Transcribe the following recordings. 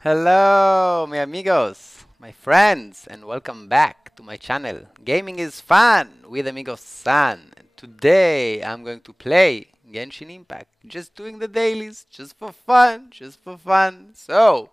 Hello, mi amigos, my friends, and welcome back to my channel. Gaming is fun with Amigo San. Today I'm going to play Genshin Impact, just doing the dailies, just for fun, just for fun. So,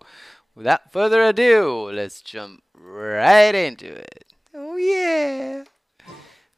without further ado, let's jump right into it. Oh yeah!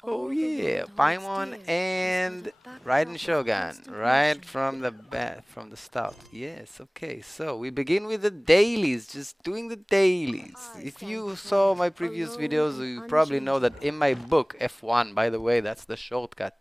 Oh yeah, Paimon and Raiden Shogun, right from the bat, from the start. Yes, okay. So we begin with the dailies, just doing the dailies. If you saw my previous videos, you probably know that in my book F1, by the way, that's the shortcut.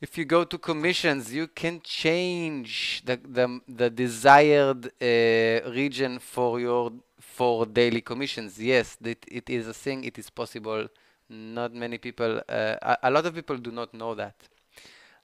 If you go to commissions, you can change the the, the desired uh, region for your for daily commissions. Yes, it, it is a thing. It is possible not many people, uh, a, a, lot of people do not know that.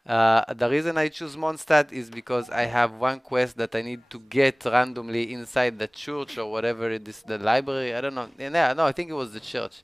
Uh, the reason I choose Mondstadt is because I have one quest that I need to get randomly inside the church or whatever it is, the library. I don't know. Yeah, no, I think it was the church.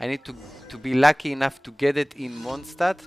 I need to to be lucky enough to get it in Mondstadt,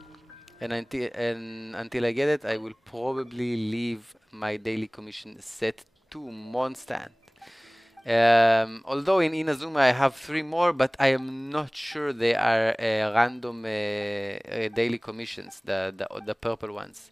and until and until I get it, I will probably leave my daily commission set to Mondstadt. Um, although in Inazuma I have three more, but I am not sure they are uh, random uh, uh, daily commissions, the, the, the purple ones.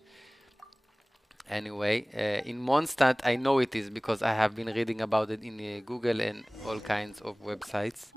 Anyway, uh, in Mondstadt I know it is because I have been reading about it in uh, Google and all kinds of websites.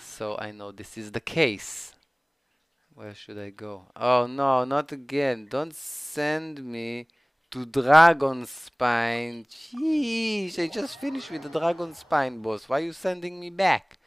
So I know this is the case. Where should I go? Oh no, not again. Don't send me to Dragon Spine. Jeez, I just finished with the Dragon Spine boss. Why are you sending me back?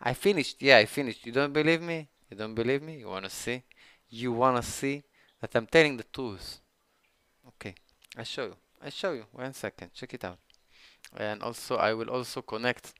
I finished. Yeah, I finished. You don't believe me? You don't believe me? You wanna see? You wanna see that I'm telling the truth? Okay, I show you. I show you. One second. Check it out. And also, I will also connect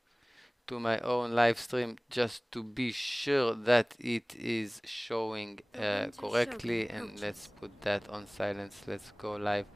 to my own live stream just to be sure that it is showing uh, correctly. And let's put that on silence. Let's go live.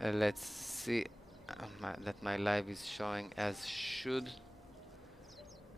Uh, let's see. Uh, my, that my live is showing as should.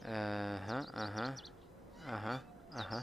Uh-huh uh-huh uh-huh uh-huh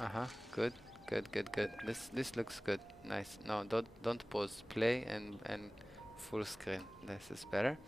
uh-huh. Good good good good. This this looks good. Nice. No don't don't pause. Play and and full screen. This is better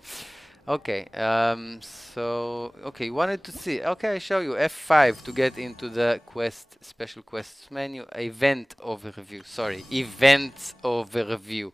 Okay, um, so, okay, wanted to see, okay, I show you F5 to get into the quest, special quests menu, event overview, sorry, event overview.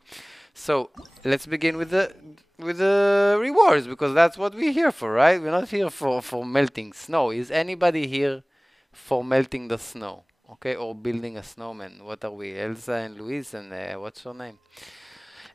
So, let's begin with the, with the rewards, because that's what we're here for, right? We're not here for, for melting snow. Is anybody here for melting the snow? Okay, or building a snowman? What are we, Elsa and Luis, and uh, what's your name?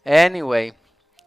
Anyway,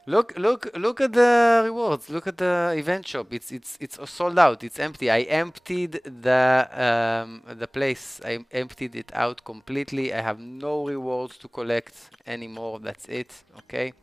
Look, look, look at the rewards. Look at the event shop. It's it's it's sold out. It's empty. I emptied the um, the place. I emptied it out completely. I have no rewards to collect anymore. That's it. Okay.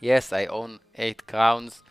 Yes, I own eight crowns.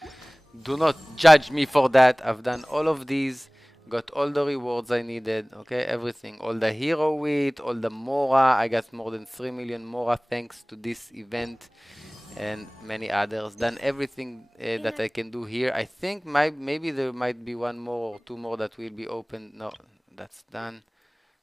Do not judge me for that. I've done all of these. Got all the rewards I needed. Okay, everything. All the hero's wit, all the mora. I got more than three million mora thanks to this event and many others done everything uh, that I can do here. I think my, maybe there might be one more or two more that will be open. No that's done.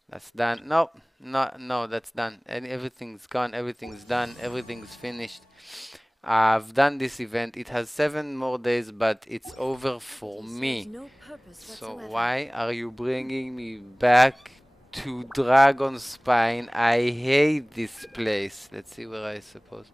That's done. No no no that's done. And everything's gone. Everything's done. Everything's finished. I've done this event. It has seven more days but it's over for me. no so why are you bringing me back to Dragon Spine? I hate this place. Let's see where I suppose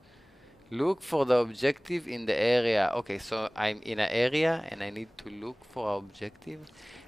Look for the objective in the area. Okay, so I'm in an area and I need to look for objective.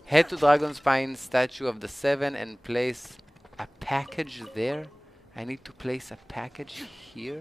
Head to Dragon Spine Statue of the Seven and place a package there. I need to place a package here.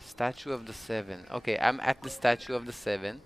Statue of the Seven. Okay, I'm at the Statue of the Seven.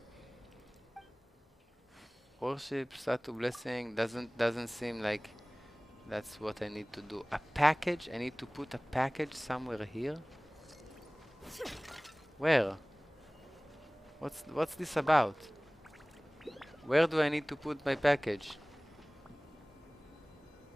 Worship, statue, blessing. Doesn't doesn't seem like that's what I need to do. A package. I need to put a package somewhere here. Where? What's what's this about? Where do I need to put my package?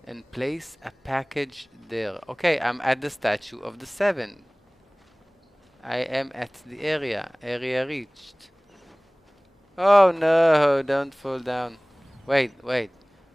And place a package there. Okay, I'm at the statue of the seven. I am at the area. Area reached. Oh no, don't fall down. Wait, wait.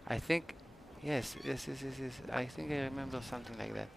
I think yes, yes, yes, yes, yes. I think I remember something like that.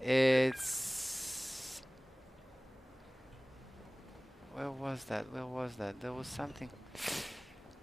It's Where was that? Where was that? There was something.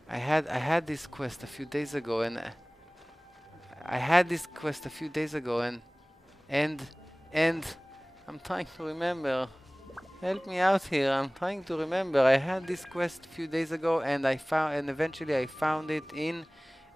I had I had this quest a few days ago, and uh, I had this quest a few days ago, and and and I'm trying to remember. Help me out here. I'm trying to remember. I had this quest a few days ago, and I found and eventually I found it in,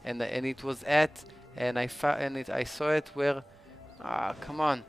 and and it was at, and I found and it I saw it where. Ah, come on.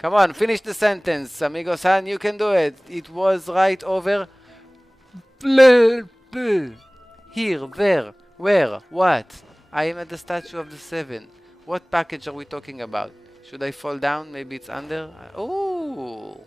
Come on, finish the sentence, amigo san, you can do it. It was right over. Blah, blah. Here, there, where, what? I am at the statue of the seven. What package are we talking about? Should I fall down? Maybe it's under? Oh!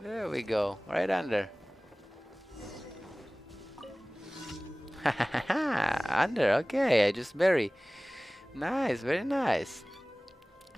There we go, right under. under, okay, I just bury. Nice, very nice.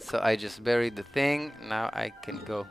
So I just buried the thing. Now I can go.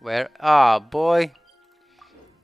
Where? Ah, boy.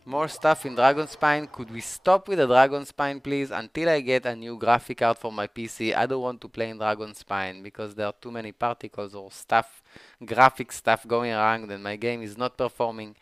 More stuff in Dragon Spine. Could we stop with the Dragon Spine, please? Until I get a new graphic card for my PC. I don't want to play in Dragon Spine because there are too many particles or stuff, graphic stuff going around and my game is not performing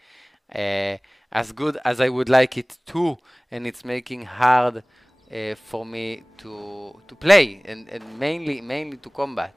uh, as good as I would like it to. And it's making hard uh, for me to to play and, and mainly mainly to combat.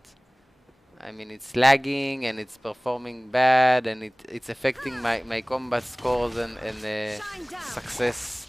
I mean it's lagging and it's performing bad and it it's affecting my, my combat scores and, and uh, success.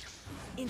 Uh,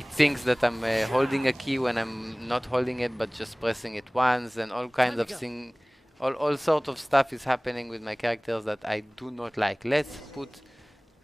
it thinks that I'm uh, holding a key when I'm not holding it but just pressing it once and all kinds of things all, all sort of stuff is happening with my characters that I do not like. Let's put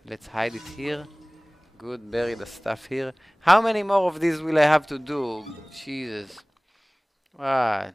let's hide it here. Good, bury the stuff here. How many more of these will I have to do? Jesus. What?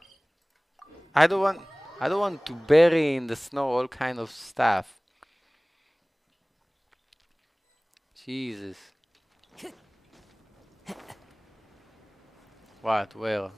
I don't want I don't want to bury in the snow all kind of stuff. Jesus. What? Where?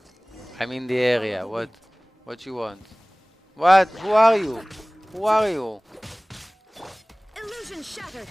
I'm in the area. What? What you want? What? Who are you? Who are you? Illusion shattered.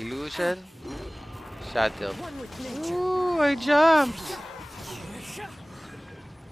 Illusion? Shattered. Ooh, I jumped!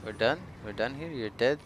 We're done? We're done here? You're dead?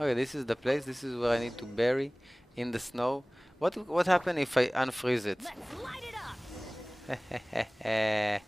Okay, this is the place. This is where I need to bury in the snow. What what happened if I unfreeze it?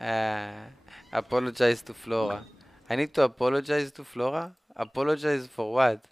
uh, apologize to Flora. I need to apologize to Flora? Apologize for what?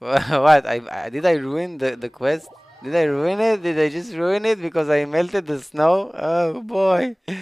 what? I, I, did I ruin the, the quest? Did I ruin it? Did I just ruin it because I melted the snow? Oh boy.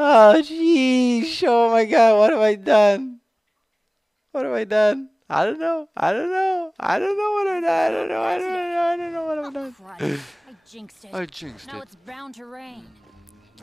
Oh jeez. Oh my god, what have I done? What have I done? I don't know. I don't know. I don't know what I done. I don't know. I don't know. I don't know what I've done. Oh, I jinxed it. I jinxed now it. Now it's bound to rain.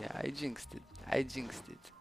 Yeah, I jinxed it. I jinxed it.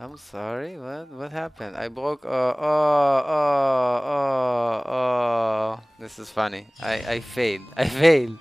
I'm sorry, what? What happened? I broke, oh, oh, oh, oh, oh. This is funny. I, I failed. I failed.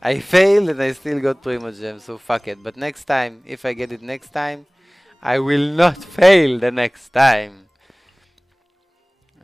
I failed and I still got Primogem, so fuck it. But next time, if I get it next time, I will not fail the next time.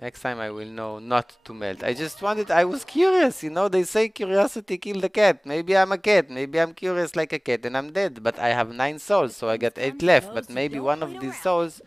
Next time I will know not to melt. I just wanted, I was curious, you know, they say curiosity killed the cat. Maybe I'm a cat, maybe I'm curious like a cat and I'm dead. But I have nine souls, so I got eight left. But maybe one of these souls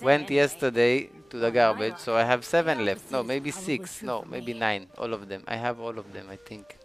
went yesterday to the garbage, so I have seven left. No, maybe six. No, maybe nine. All of them. I have all of them, I think.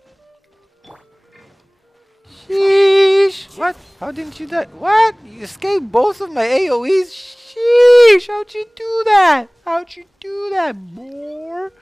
Sheesh! What? How didn't you die? What? You escaped both of my AoEs? Sheesh, how'd you do that? How'd you do that, boar?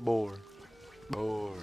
Boar. Boar.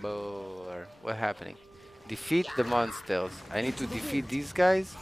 Boar. What happening? Defeat the monsters. I need to defeat these guys?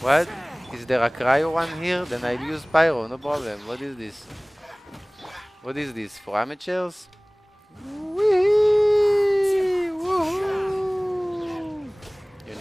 What? Is there a cryo one here? Then I'll use pyro, no problem. What is this? What is this? For amateurs? You're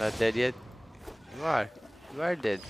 not dead yet? You are. You are dead.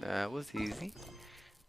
That was easy.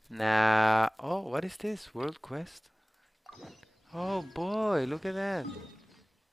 Now, oh, what is this? World Quest? Oh boy, look at that.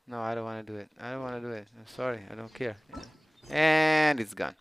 No, I don't want to do it. I don't want to do it. I'm sorry, I don't care. And it's gone.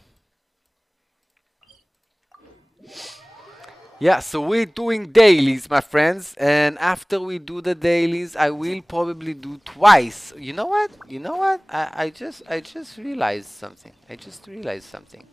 Yeah, so we're doing dailies, my friends, and after we do the dailies, I will probably do twice. You know what? You know what? I, I just I just realized something. I just realized something.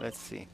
Let's see.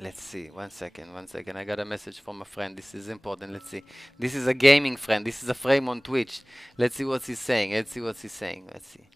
Let's see. One second. One second. I got a message from a friend. This is important. Let's see. This is a gaming friend. This is a frame on Twitch. Let's see what he's saying. Let's see what he's saying. Let's see.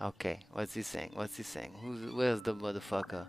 Okay. What's he saying? What's he saying? Who's where's the motherfucker?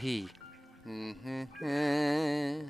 He? Mm-hmm.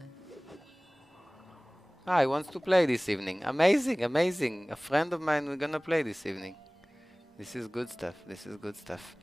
Ah, he wants to play this evening. Amazing, amazing. A friend of mine, we're gonna play this evening. This is good stuff. This is good stuff.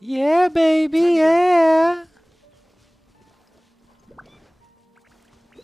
Yeah, baby, yeah.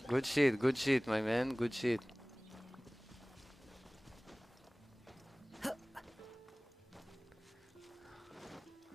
Good shit, good shit, my man, good shit.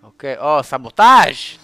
Okay, oh, sabotage!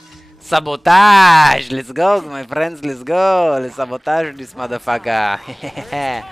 Sabotage! Let's go, my friends, let's go! Let's sabotage this motherfucker.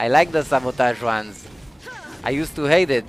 I like the sabotage ones. I used to hate it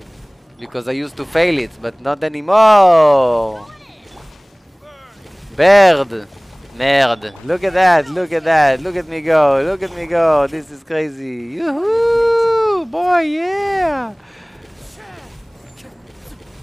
because I used to fail it, but not anymore. Bird! Merde. Look at that, look at that, look at me go, look at me go. This is crazy. Yoo-hoo! Boy, yeah!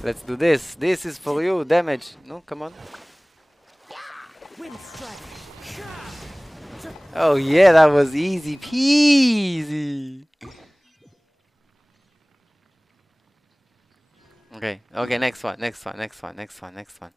Let's do this. This is for you. Damage. No, come on. Oh yeah, that was easy peasy. Okay, okay, next one, next one, next one, next one, next one.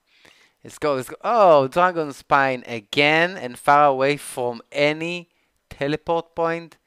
Let's go, let's go. Oh, Dragon Spine again and far away from any teleport point.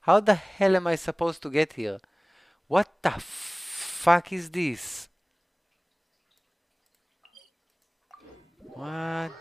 How the hell am I supposed to get here? What the fuck is this? What?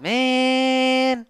Man!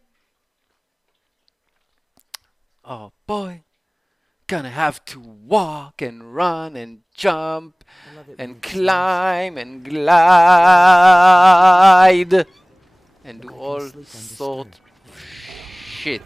Oh boy. Gonna have to walk and run and jump and climb and glide and do all sort of shit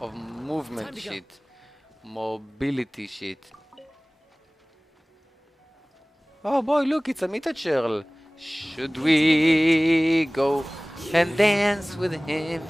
of movement shit, mobility shit. Oh boy, look, it's a Mitachurl. Should we go and dance with him?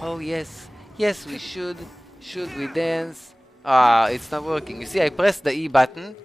Oh yes, yes we should. Should we dance? Ah, it's not working. You see, I pressed the E button.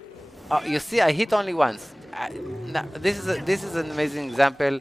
Oh, you see, I hit only once. I, no, this is a, this is an amazing example.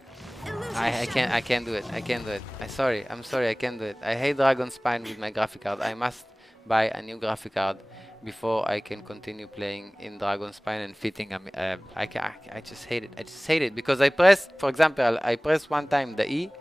I, I can't I can't do it. I can't do it. I'm sorry. I'm sorry. I can't do it. I hate Dragon Spine with my graphic card. I must buy a new graphic card before I can continue playing in Dragon Spine and fitting. Uh, I, I, I just hate it. I just hate it because I press, for example, I press one time the E,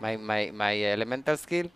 my my my elemental skill,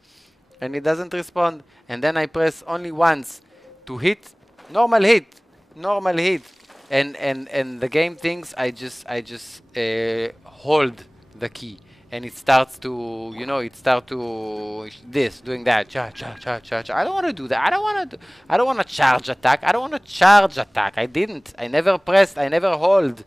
and it doesn't respond. And then I press only once to hit, normal hit, normal hit, and and and the game thinks I just I just uh, hold the key and it starts to, you know, it starts to this, doing that, cha cha cha cha cha. I don't want to do that. I don't want to. do. I don't want to charge attack. I don't want to charge attack. I didn't. I never pressed. I never hold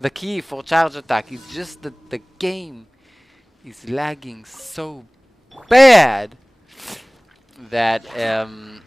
the key for charge attack. It's just that the game is lagging so bad that um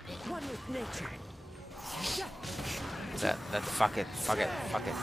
that that fuck it, fuck it, fuck it.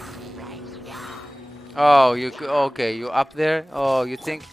Oh, you okay? You up there? Oh, you think?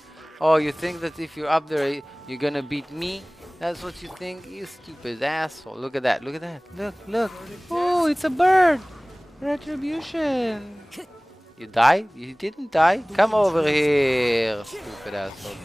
Oh, you think that if you're up there, you're gonna beat me? That's what you think? You stupid asshole! Look at that! Look at that! Look! Look! Oh, it's a bird! Retribution! You die? You didn't die? Come over here, stupid asshole!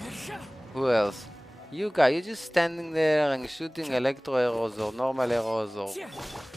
Who else? You guy, you're just standing there and shooting electro arrows or normal arrows or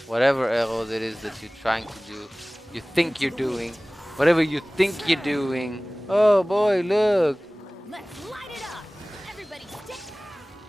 whatever arrows it is that you're trying to do. You think you're doing. Whatever you think you're doing. Oh boy, look. Let's light it up. Everybody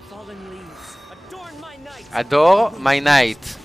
Fallen leaves. Adorn my night. Adore my night.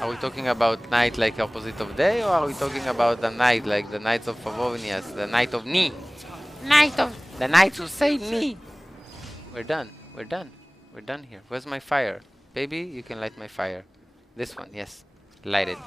Are we talking about night like opposite of day or are we talking about the night like the Knights of Favonius, the night of Ni? Night of the knights who say Ni. We're done. We're done. We're done here. Where's my fire? Baby, you can light my fire. This one, yes. Light it.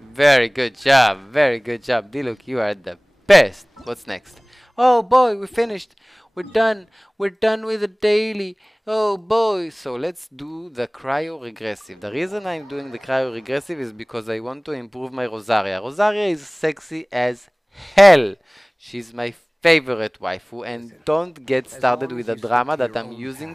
Very good job. Very good job. Diluc, you are the best. What's next? Oh boy, we finished. We're done. We're done with the daily. Oh boy. So let's do the cryo Regisvine. The reason I'm doing the cryo Regisvine is because I want to improve my Rosaria. Rosaria is sexy as hell. She's my favorite waifu. And don't get started with the drama that I'm using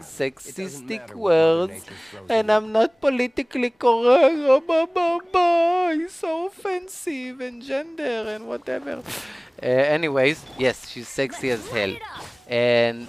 sexistic words and I'm not politically correct. Oh, bah, bah, bah. It's so offensive and gender and whatever. Uh, anyways, yes, she's sexy as hell. And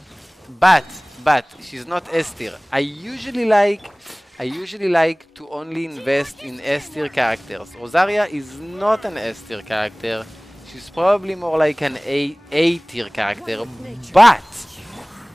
but but she's not S tier. I usually like I usually like to only invest in S tier characters. Rosaria is not an S tier character. She's probably more like an A A tier character. But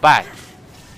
but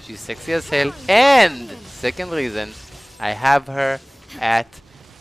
she's sexy as hell. And second reason, I have her at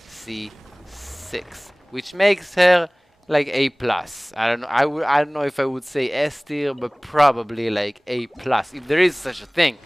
C6, which makes her like A plus. I don't know. I would. I don't know if I would say S tier, but probably like A plus, if there is such a thing.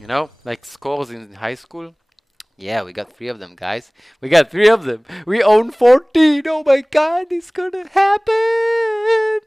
You know, like scores in high school. Yeah, we got three of them, guys. We got three of them. We own 14. Oh my god, it's gonna happen.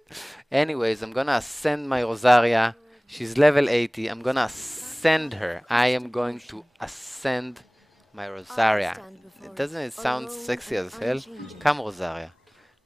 Anyways, I'm gonna ascend my Rosaria. She's level 80. I'm gonna ascend her. I am going to ascend my Rosaria. Doesn't it sound sexy as hell? Come, Rosaria.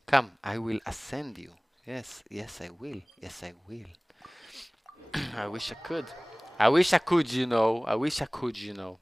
Come, I will ascend you. Yes, yes, I will. Yes, I will. I wish I could. I wish I could, you know. I wish I could, you know.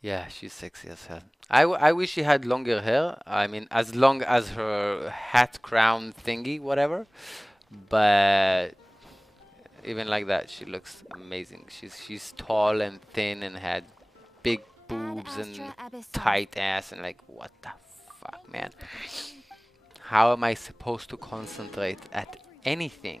Yeah, she's sexy as hell. I, I wish she had longer hair. I mean, as long as her hat crown thingy, whatever. But even like that, she looks amazing. She's she's tall and thin and had big boobs and tight ass and like what the fuck, man? How am I supposed to concentrate at anything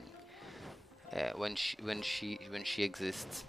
uh, when she when she when she exists?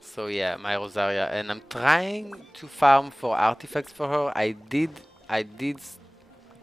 So yeah, my Rosaria, and I'm trying to farm for artifacts for her. I did, I did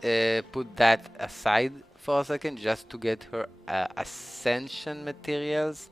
uh, put that aside for a second just to get her uh, ascension materials,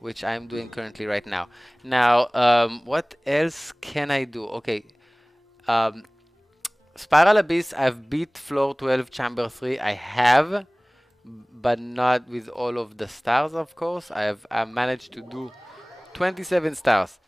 which I'm doing currently right now. Now, um, what else can I do? Okay, um, Spiral Abyss, I've beat floor 12, chamber 3. I have, but not with all of the stars, of course. I have I managed to do 27 stars.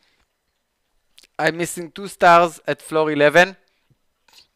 I'm missing two stars at floor 11.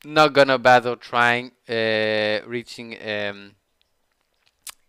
Not gonna bother trying uh, reaching um,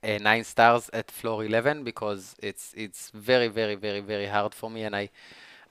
uh, nine stars at floor 11 because it's it's very very very very hard for me and I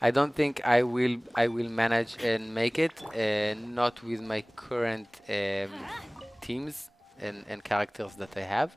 I don't think I will I will manage and make it uh, not with my current um, teams and, and characters that I have.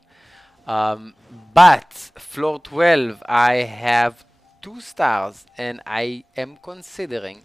Um, but floor 12 I have two stars and I am considering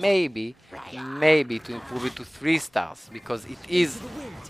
maybe maybe to improve it to three stars because it is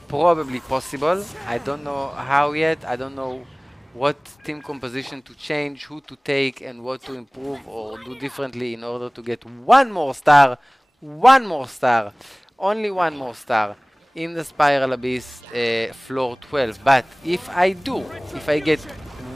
probably possible. I don't know how yet. I don't know what team composition to change who to take and what to improve or do differently in order to get one more star one more star only one more star in the spiral abyss uh, floor 12 but if I do if I get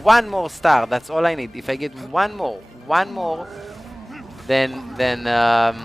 one more star that's all I need if I get one more one more, then then um,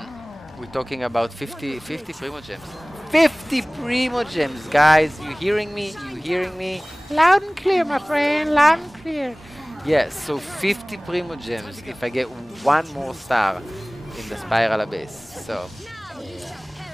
we're talking about 50, 50 Primogems. 50 Primo Gems, guys! You hearing me? You hearing me? Loud and clear, my friend. Loud and clear. Yes, yeah, so 50 Primo Gems if I get one more star in the Spiral Abyss. So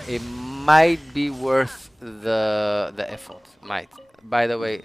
it might be worth the the effort. Might. By the way,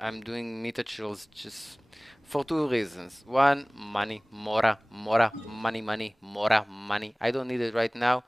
I'm doing Mitachurls just for two reasons. One, money, mora, mora, money, money, mora, money. I don't need it right now,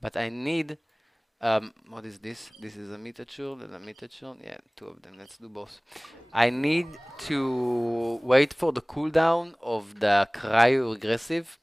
but I need, um, what is this? This is a Metature and a. Yeah, two of them. Let's do both. I need to wait for the cooldown of the cryo Regisvine.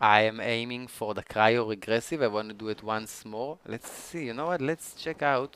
I am aiming for the cryo Regisvine. I want to do it once more. Let's see. You know what? Let's check out.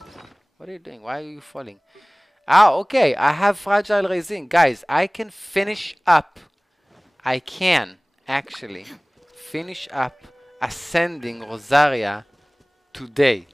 What are you doing? Why are you falling? Ah, okay. I have Fragile Resin. Guys, I can finish up. I can, actually, finish up ascending Rosaria today.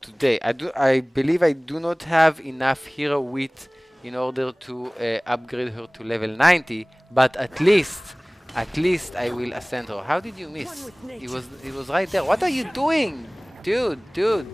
Today. I do. I believe I do not have enough hero's wit in order to uh, upgrade her to level 90, but at least, at least I will ascend her. How did you miss? It was, it was right there. What are you doing? Dude, dude.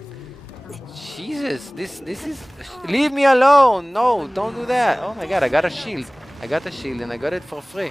Jesus, this this is leave me alone. No, don't do that. Oh my god, I got a shield. I got a shield and I got it for free.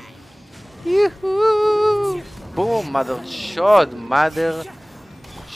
Yoo-hoo! Boom, mother shod, mother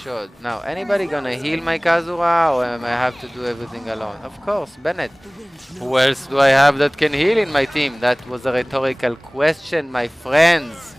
should. Now, anybody gonna heal my Kazuha or am I have to do everything alone? Of course, Bennett. Who else do I have that can heal in my team? That was a rhetorical question, my friends.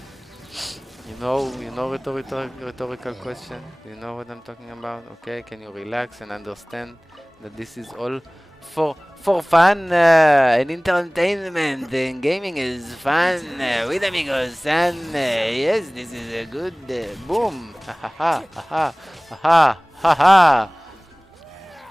You know, you know rhetorical, rhetorical question? You know what I'm talking about? Okay, can you relax and understand that this is all for for fun uh, and entertainment and gaming is fun uh, with amigos and uh, yes this is a good uh, boom. Ha ha ha ha ha ha ha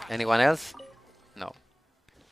anyone else? No.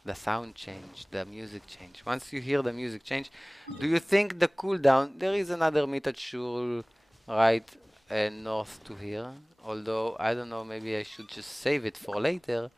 The sound change the music change once you hear the music change do you think the cooldown there is another Mitachurl right uh, north to here? Although I don't know maybe I should just save it for later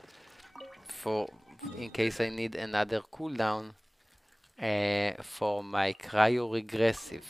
for in case I need another cooldown uh, for my cryo Regisvine.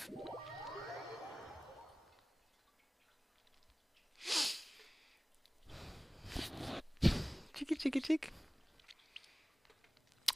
Cheeky, cheeky, cheek.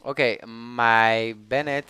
Okay, my Bennett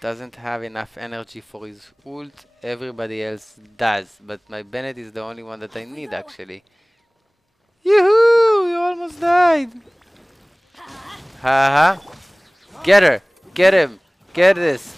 doesn't have enough energy for his ult. Everybody else does, but my Bennett is the only one that I need actually. Yoo-hoo! You almost died! Haha. -ha. Get her. Get him. Get this.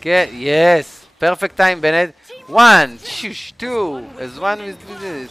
Get. Yes. Perfect time, Bennett. One. Shush. Two. As one with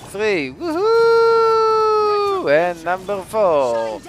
three. Woohoo! And number four.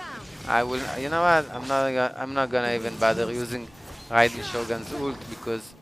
I will. You know what? I'm not. I'm not gonna even bother using Raiden Shogun's ult because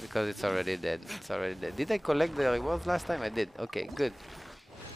because it's already dead. It's already dead. Did I collect the rewards last time? I did. Okay. Good.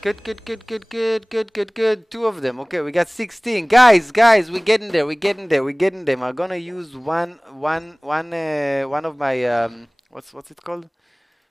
Good, good, good, good, good, good, good, good. Two of them. Okay, we got 16. Guys, guys, we're getting there. We're getting there. We're getting them. I'm gonna use one, one, one, uh, one of my um, what's what's it called?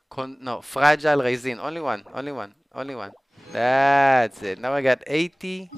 Con no, fragile resin. Only one. Only one. Only one. That's it. Now I got 82.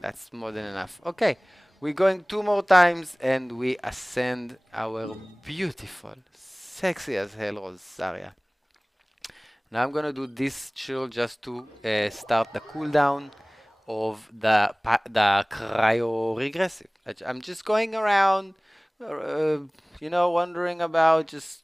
That's more than enough. Okay, we're going two more times and we ascend our beautiful, sexy as hell Rosaria. Now I'm gonna do this chill just to uh, start the cooldown of the the cryo Regisvine. I'm just going around, uh, you know, wondering about just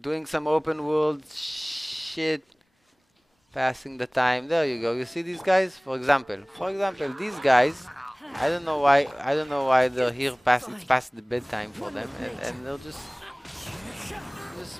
doing some open world shit, passing the time. There you go. You see these guys? For example, for example, these guys. I don't know why. I don't know why they're here past. It's past the bedtime for them, and, and they'll just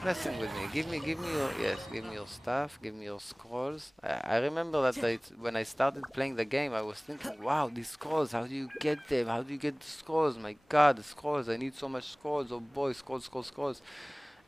just messing with me. Give me, give me your, yes, give me your stuff, give me your scrolls. I, I remember that I, when I started playing the game, I was thinking, wow, these scrolls, how do you get them? How do you get the scrolls? My god, the scrolls, I need so much scrolls. Oh boy, scrolls, scrolls, scrolls.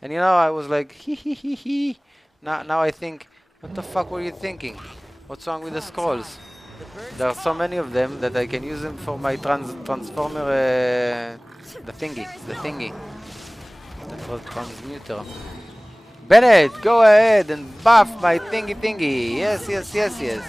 And you know, I was like, hee hee hee hee. Now, now I think, what the fuck were you thinking? What's wrong with the scrolls? There are so many of them that I can use them for my trans transformer, uh, the thingy, the thingy. Transmuter. Bennett, go ahead and buff my thingy thingy. Yes, yes, yes, yes.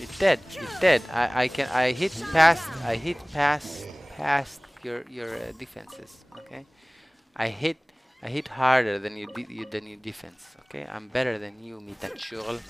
It's dead. It's dead. I, I can. I hit past. I hit past past your your uh, defenses. Okay. I hit. I hit harder than you, you than your defense. Okay. I'm better than you, Mitachurl.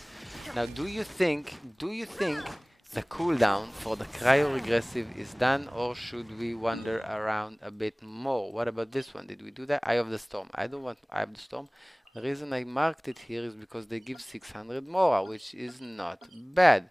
Now, do you think? Do you think the cooldown for the cryo-Regisvine is done or should we wander around a bit more? What about this one? Did we do that? Eye of the Storm. I don't want Eye of the Storm. The reason I marked it here is because they give 600 more, which is not bad.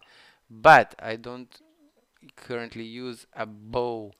But I don't currently use a bow,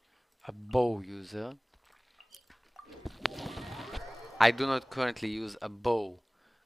a bow user. I do not currently use a bow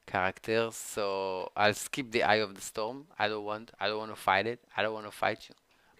character, so I'll skip the Eye of the Storm. I don't want I don't want to fight it. I don't want to fight you.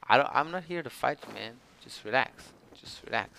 I don't I'm not here to fight you, man. Just relax. Just relax.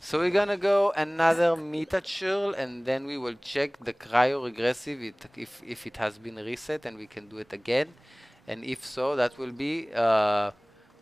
So we're gonna go another Mitachurl and then we will check the cryo Regisvine it, if if it has been reset and we can do it again. And if so, that will be uh,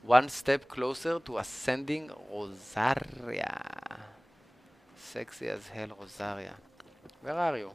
one step closer to ascending Rosaria. Sexy as hell Rosaria. Where are you?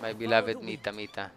My beloved Mita Mita.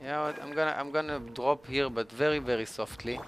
You know what? I'm gonna I'm gonna drop here, but very very softly.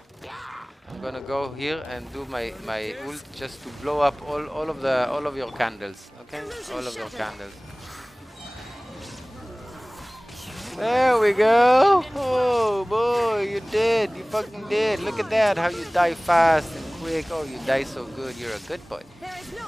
I'm gonna go here and do my my ult just to blow up all all of the all of your candles. Okay, all of your candles. There we go. Oh boy, you did. You fucking did. Look at that. How you die fast and quick. Oh, you die so good. You're a good boy.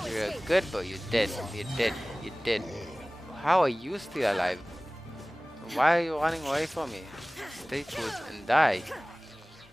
You're a good boy. You did. You did. You're dead. How are you still alive? Why are you running away from me? Stay put and die.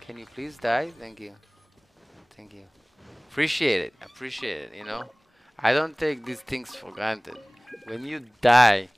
Can you please die? Thank you. Thank you. Appreciate it. Appreciate it, you know? I don't take these things for granted. When you die,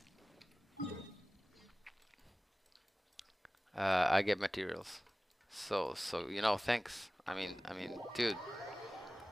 uh, I get materials. So, so, you know, thanks. I mean, I mean, dude,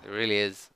it really is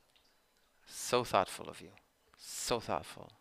so thoughtful of you. So thoughtful.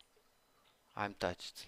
I'm touched.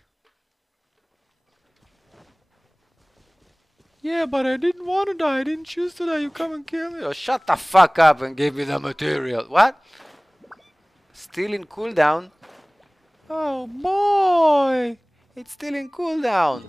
Yeah, but I didn't want to die. I didn't choose to die. You come and kill me. Oh, shut the fuck up and give me the material. What? Still in cooldown? Oh boy! It's still in cooldown.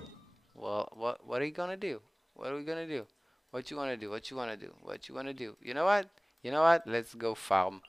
Well, what what are you gonna do? What are we gonna do? What you wanna do? What you wanna do? What you wanna do? You know what? You know what? Let's go farm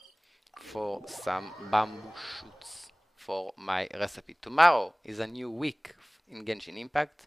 for some bamboo shoots for my recipe. Tomorrow is a new week in Genshin Impact.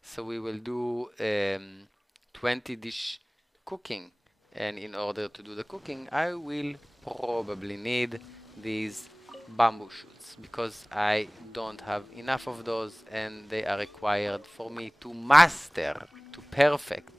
So we will do um, 20 dish cooking. And in order to do the cooking, I will probably need these bamboo shoots because I don't have enough of those and they are required for me to master, to perfect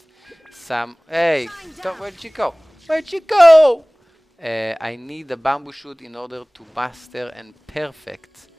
some... Hey, where'd you go? Where'd you go? Uh, I need the bamboo shoot in order to master and perfect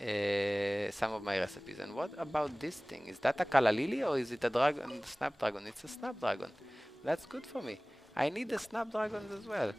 uh, some of my recipes. And what about this thing? Is that a calla lily or is it a dragon, snapdragon? It's a snapdragon. That's good for me. I need the snapdragons as well.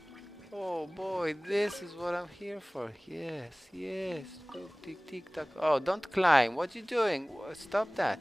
Oh boy, this is what I'm here for. Yes, yes. Tick, tick, tick, tock. Oh, don't climb. What you doing? Stop that.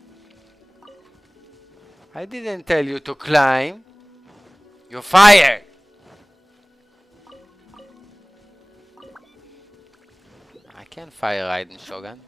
I didn't tell you to climb. You're fired. I can't fire Raiden Shogun.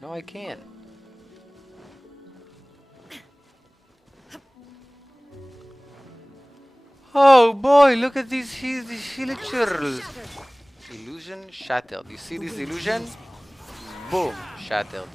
No, I can't. Oh boy, look at these, these hilichurls. Illusion shattered. You see this illusion? Boom, shattered.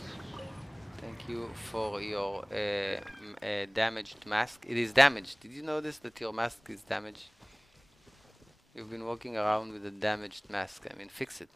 You for your uh, uh, damaged mask. It is damaged. Did you notice that your mask is damaged? You've been walking around with a damaged mask. I mean, fix it.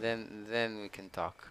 Then, then we can talk.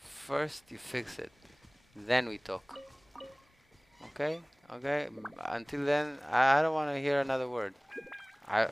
First, you fix it. Then we talk. Okay? Okay, until then, I, I don't want to hear another word. I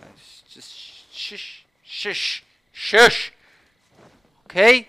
just shush, shush, shush. Okay?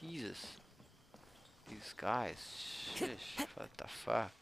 Jesus. Guys. Shush. what the fuck?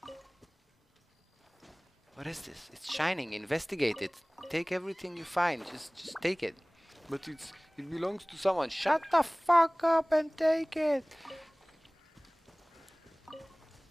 What is this? It's shining. Investigate it. Take everything you find. Just, just take it. But it's, it belongs to someone. Shut the fuck up and take it.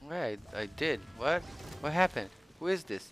Right, I did. What? What happened? Who is this?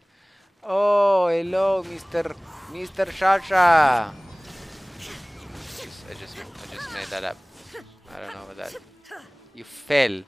Oh, hello, Mr. Mr. Shasha. I just, I just made that up. I don't know that. You fell.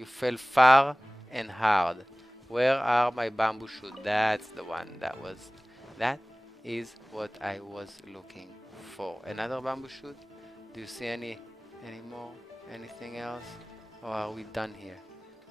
You fell far and hard. Where are my bamboo shoots? That's the one. That was. That is what I was looking for. Another bamboo shoot? Do you see any, any more? Anything else? Or are we done here?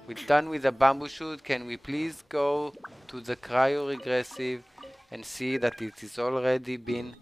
We're done with the bamboo shoot. Can we please go to the cryo-Regisvine and see that it is already been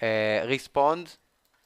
uh, respond?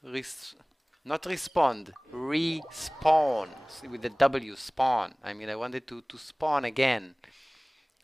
Res not respond, respawn with the W, spawn. I mean, I wanted to, to spawn again.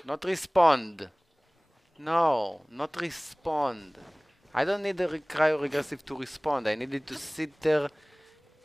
Not respond. No, not respond. I don't need the re cryo-Regisvine to respond. I needed to sit there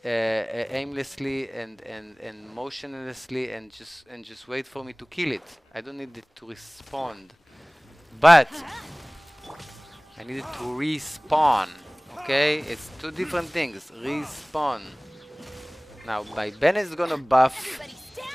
uh, uh, aimlessly and, and, and motionlessly and just and just wait for me to kill it. I don't need it to respond. But I needed to respawn. Okay? It's two different things. Respawn. Now my Ben is gonna buff.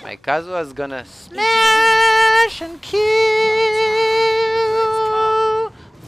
My Kazuha is gonna smash and kill.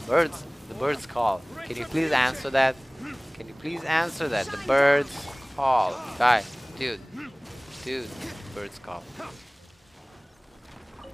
Birds. The birds call. Can you please answer that? Can you please answer that? The birds call. Guy, dude, dude, birds call.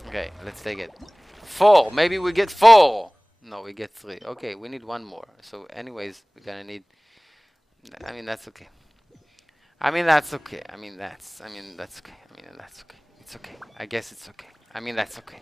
Okay, let's take it. Four, maybe we get four. No, we get three. Okay, we need one more. So anyways, we're gonna need, I mean, that's okay. I mean, that's okay. I mean, that's, I mean, that's okay. I mean, that's okay. It's okay. I guess it's okay. I mean, that's okay.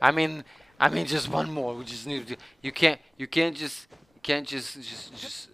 I mean, I mean, just one more. We just need to, you can't, you can't just, you can't just, just, just,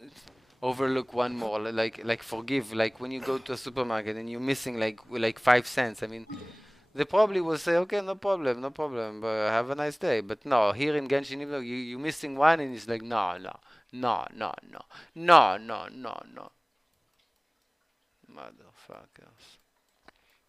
overlook one more, like like forgive, like when you go to a supermarket and you're missing like like five cents. I mean, they probably will say, okay, no problem, no problem, but have a nice day. But no, here in Genshin Impact, you you missing one, and it's like, no, no, no, no, no, no, no, no, no, motherfuckers.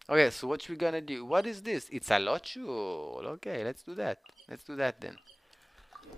Okay, so what we gonna do? What is this? It's a Lawachurl. Okay, let's do that. Let's do that then.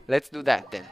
Let's do that then.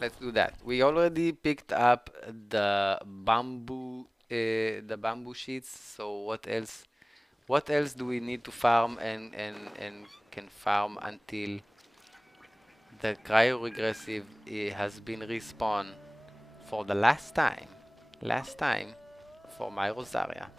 Let's do that. We already picked up the bamboo, uh, the bamboo sheets. So what else? What else do we need to farm and and and can farm until the cryo Regisvine uh, has been respawned for the last time? Last time for my Rosaria.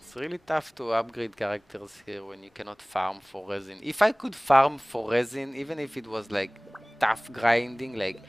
It's really tough to upgrade characters here when you cannot farm for resin. If I could farm for resin, even if it was like tough grinding, like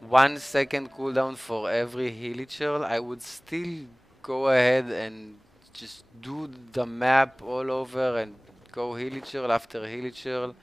one second cooldown for every Hilichurl, I would still go ahead and just do the map all over and go Hilichurl after Hilichurl.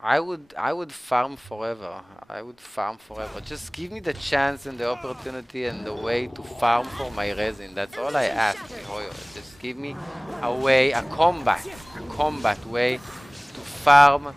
I would I would farm forever. I would farm forever. Just give me the chance and the opportunity and the way to farm for my resin. That's all I ask, Mihoyo. Just give me a way, a combat, a combat way to farm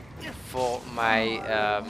for my um,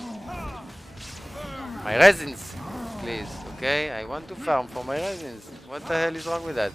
my resins, please. Okay, I want to farm for my resins. What the hell is wrong with that?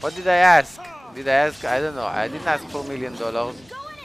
What did I ask? Did I ask? I don't know. I didn't ask for a million dollars.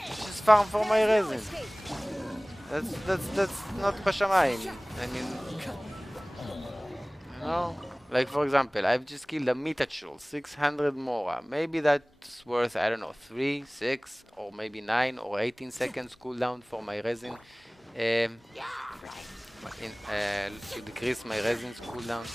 Just farm for my resin. That's that's that's not Bashamayim. I mean, you know, like for example, I've just killed a Mitachurl, 600 Mora. Maybe that's worth I don't know, three, six, or maybe nine or 18 seconds cooldown for my resin. Um, in, uh, to decrease my resin's cooldown.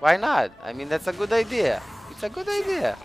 Why not? I mean, that's a good idea. It's a good idea.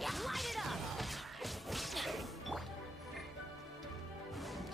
Let's light it up.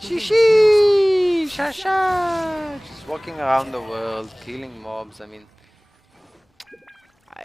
Shishi! Shasha! Just walking around the world, killing mobs. I mean,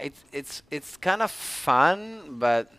it's it's it's kind of fun, but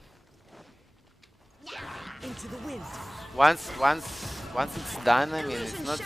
Into the wind. once once once it's done, I mean, it's not.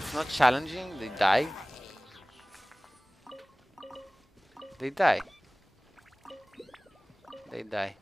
It's not challenging. They die. They die. They die.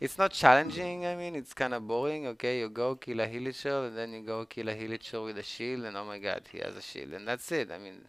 It's not challenging, I mean, it's kind of boring. Okay, you go kill a Hilichurl, and then you go kill a Hilichurl with a shield, and oh my god, he has a shield, and that's it. I mean,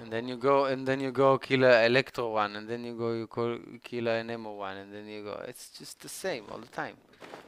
and then you go, and then you go kill a Electro one, and then you go, you call, kill Anemo one, and then you go. It's just the same all the time,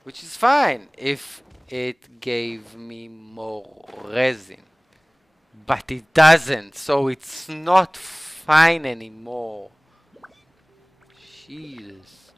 which is fine if it gave me more resin, but it doesn't, so it's not fine anymore. Jesus.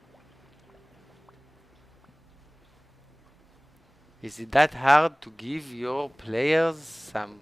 Is it that hard to give your players some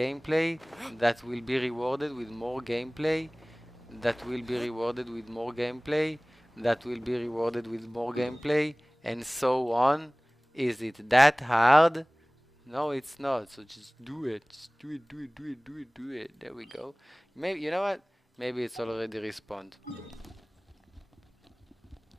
gameplay that will be rewarded with more gameplay? That will be rewarded with more gameplay? That will be rewarded with more gameplay? And so on? Is it that hard? No, it's not. So just do it. Just do it, do it, do it, do it, do it. There we go. Maybe, you know what? Maybe it's already respond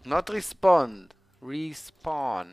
Not respond. Respawn.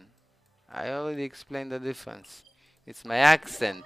I already explained the difference. It's my accent.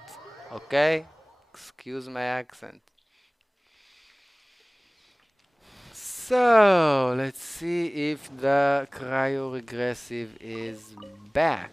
Okay? Excuse my accent. So, let's see if the cryo Regisvine is back.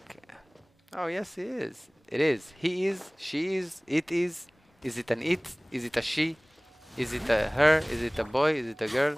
Oh, yes, he is. It is. He is. She is. It is. Is it an it? Is it a she? Is it a her? Is it a boy? Is it a girl?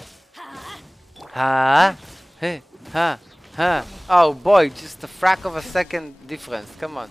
Ha? Hey, ha, ha. Oh boy, just a frack of a second difference. Come on.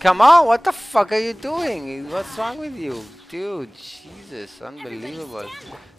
Come on, what the fuck are you doing? What's wrong with you? Dude, Jesus, unbelievable.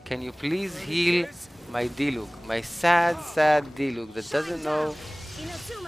Can you please heal my Diluc? My sad, sad Diluc that doesn't know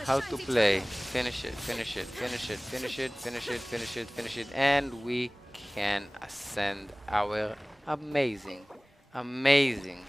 how to play. Finish it, finish it, finish it, finish it, finish it, finish it, finish it, and we can ascend our amazing, amazing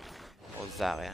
Rosaria.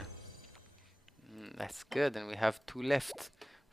Mm, that's good, and we have two left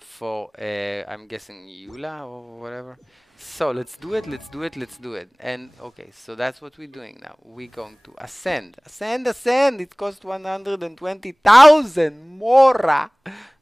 for, uh, I'm guessing Eula or whatever. So let's do it, let's do it, let's do it. And okay, so that's what we're doing now. We're going to ascend, ascend, ascend. It cost 120,000 Mora.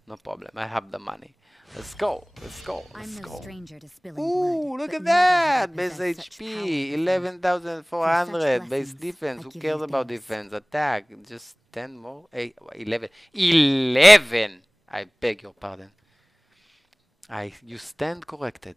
No problem. I have the money. Let's go. Let's go. Let's I'm no go. stranger to spilling Ooh, blood. look at never have I that! Base possessed such power HP, 11,400. Base defense, who cares about thanks. defense? Attack, just 10 more? Eight, 11. 11! I beg your pardon. I, you stand corrected.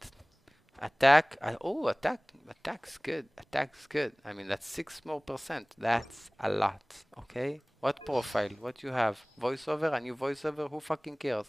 Attack, uh, oh, attack, attack's good, attack's good. I mean, that's 6 more percent. That's a lot, okay? What profile? What you have? Voiceover? A new voiceover? Who fucking cares?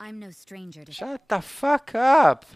I'm no stranger to Shut the fuck up.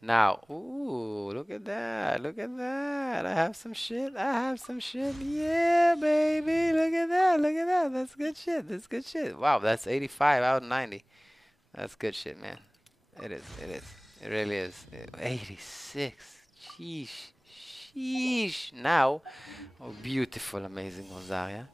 Now, ooh, look at that. Look at that. I have some shit. I have some shit. Yeah, baby. Look at that. Look at that. That's good shit. That's good shit. Wow, that's 85 out of 90. That's good shit, man. It is. It is. It really is. Uh, 86. Sheesh. Sheesh. Now, oh, beautiful, amazing Rosaria.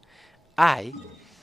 I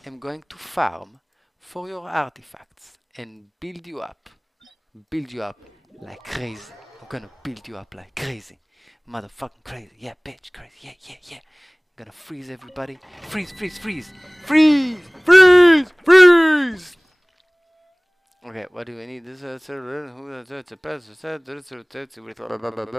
am going to farm for your artifacts and build you up. Build you up like crazy. I'm gonna build you up like crazy. Motherfucking crazy. Yeah, bitch, crazy. Yeah, yeah, yeah. Gonna freeze everybody. Freeze, freeze, freeze. Freeze! Freeze! Freeze! Okay, what do we need? This is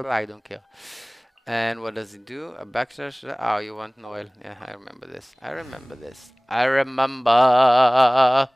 I don't care. And what does it do? A backslash? Oh, you want Noelle? Yeah, I remember this. I remember this. I remember.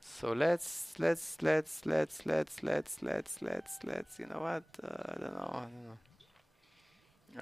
So let's let's let's let's let's let's let's let's let's you know what? Uh, I don't know. I don't know.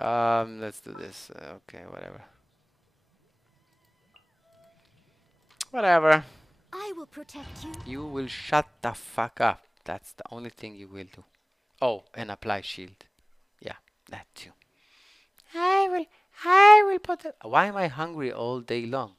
Um, let's do this. Uh, okay, whatever. Whatever. I will protect you. You will shut the fuck up. That's the only thing you will do. Oh, and apply shield. Yeah, that too. I will, I will put it. Why am I hungry all day long?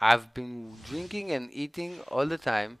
I've been drinking and eating all the time,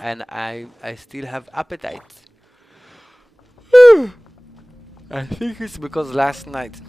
and I, I still have appetite. I think it's because last night.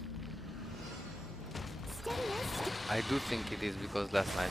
I do think it is because last night.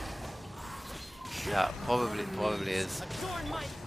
Yeah, probably, probably is.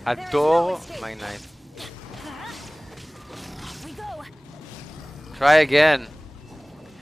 Adore my go. Try again.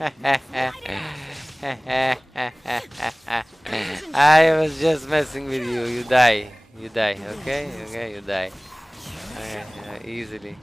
I was just messing with you. You die. You die. Okay? Okay, you die. Okay, uh, easily.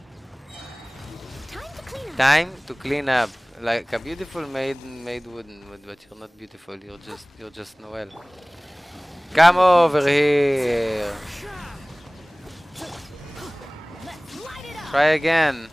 Time to clean up. Time to clean up. Like a beautiful maiden made wooden, but- but you're not beautiful. You're just you're just Noelle. Come over here. Let's light it up. Try again.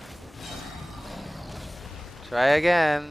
Try again.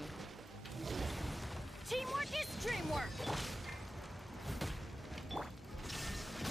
Teamwork is dreamwork.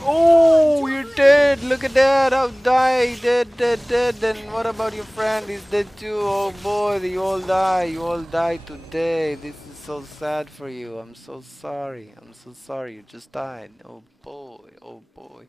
Oh, you're dead. Look at that. How die. Dead, dead, dead. And what about your friend? He's dead too. Oh boy, you all die. You all die today. This is so sad for you. I'm so sorry. I'm so sorry. You just died. Oh boy. Oh boy.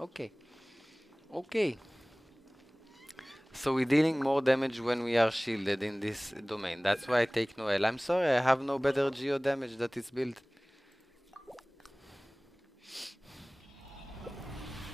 Okay. Okay. So we're dealing more damage when we are shielded in this domain. That's why I take Noelle. I'm sorry, I have no better geo damage that is built.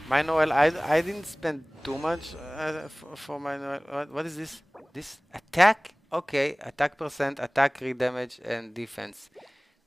My Noelle, I, I didn't spend too much uh, for, for my Noelle. What, what is this? This attack? Okay, attack percent, attack crit damage, and defense.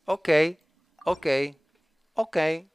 Okay, okay, okay.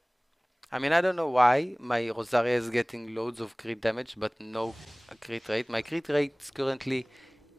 I mean, I don't know why my Rosaria is getting loads of crit damage, but no crit rate. My crit rate is currently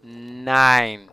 9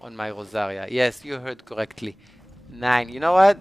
on my Rosaria. Yes, you heard correctly. 9. You know what?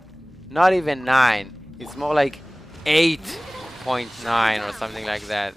Not even 9. It's more like 8.9 or something like that.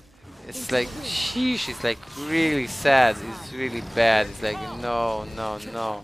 It's like, sheesh, it's like really sad. It's really bad. It's like, no, no, no.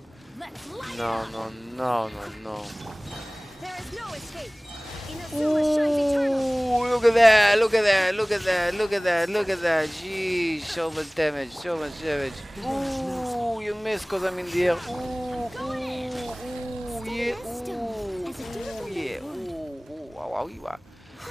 No, no, no, no, no. Ooh, look at that, look at that, look at that, look at that, look at that. Jeez, so much damage, so much damage. Ooh, you missed because I'm in the air. Ooh, ooh, ooh, yeah, ooh, ooh, yeah, ooh, ooh, wow, wow, wow.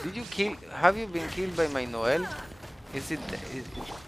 Did you kill, have you been killed by my Noelle? Is it, is,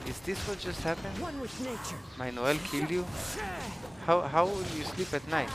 is this what just happened? One with nature. My Noelle killed you? How, how will you sleep at night?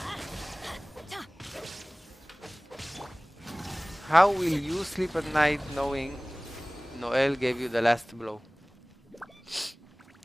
How will you sleep at night knowing Noelle gave you the last blow?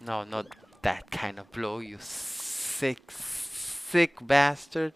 No, not that kind of blow, you sick, sick bastard.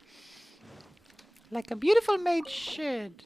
Like a beautiful maid should.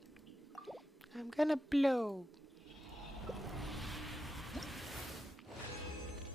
I'm gonna blow.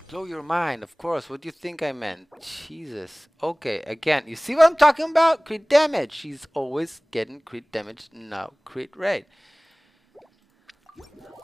Blow your mind, of course. What do you think I meant? Jesus. Okay, again, you see what I'm talking about? Crit damage. She's always getting crit damage now. Crit rate.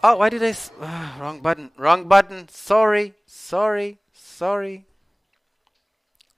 Oh, why did I... Ah, wrong button. Wrong button. Sorry. Sorry. Sorry.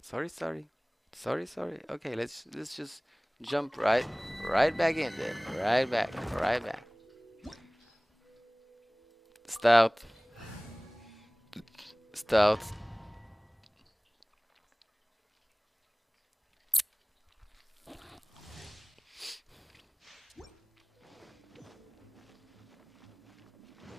Sorry, sorry. Sorry, sorry. Okay, let's let's just jump right right back in there. Right back. Right back. Start. Start.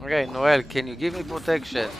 Okay, Noelle, can you give me protection?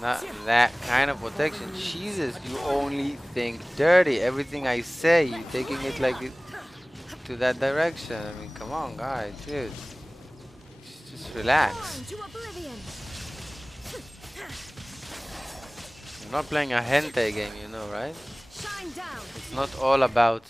Not that kind of protection. Jesus, you only think dirty. Everything I say, you taking it like to that direction. I mean, come on, guys, dude. Just- Just relax. On to oblivion. I'm not playing a hentai game, you know, right? It's not all about.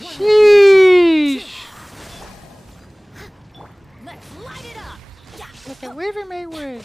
Sheesh! Let's light it Like a wavy my way.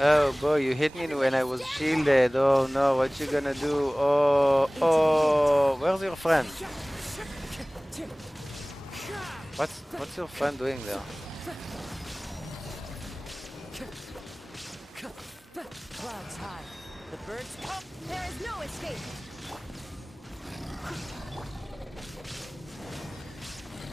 Oh boy, you hit me when I was shielded. Oh no, what you gonna do? Oh, oh, where's your friend? What's what's your friend doing there? Clouds high. The birds come. There is no escape.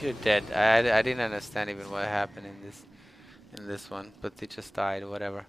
You're dead. I, I didn't understand even what happened in this in this one, but they just died. Whatever.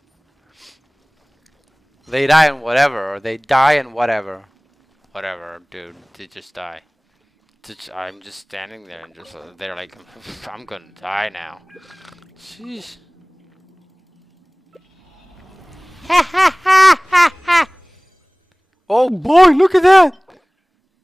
They die and whatever, or they die and whatever. Whatever, dude. They just die. I'm just standing there and just uh, they're like, I'm gonna die now. Sheesh. oh boy, look at that!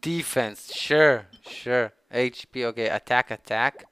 Defense, sure, sure. HP, okay, attack, attack.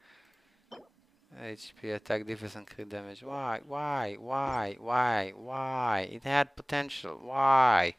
HP, attack, defense, and crit damage. Why, why, why, why, why? It had potential. Why?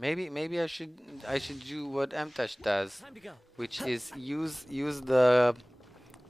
Maybe, maybe I should, I should do what Mtash does, Time to go. which is use, use the,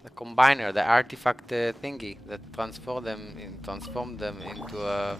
the combiner, the artifact uh, thingy that transform them, in, transform them into a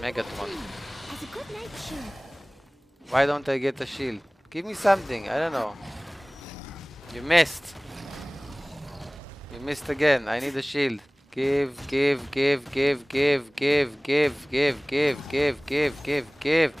Megatron. A good night shield. Why don't I get a shield? Give me something. I don't know. You missed. You missed again. I need a shield. Give, give, give, give, give, give, give, give, give, give, give, give, give.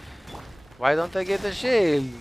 Why don't I get a shield?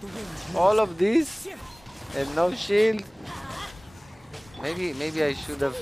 The wind knows All of this and no shield. Maybe, maybe I should have.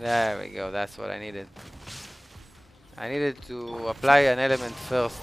There we go. That's what I needed. I needed to apply an element first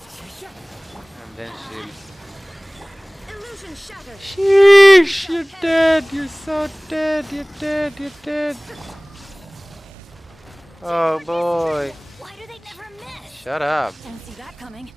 and then shield. Sheesh, you're dead, you're so dead, you're dead, you're dead. Oh boy. Why do they never miss? Shut up. Didn't see that coming.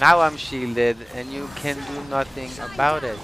Now I'm shielded and you can do nothing about it.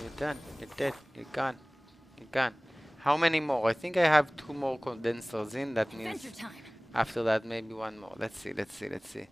You're done, you're dead, you're gone, you're gone. How many more? I think I have two more condensers in, that means after that maybe one more. Let's see, let's see, let's see.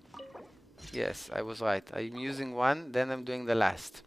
Yes, I was right. I'm using one, then I'm doing the last.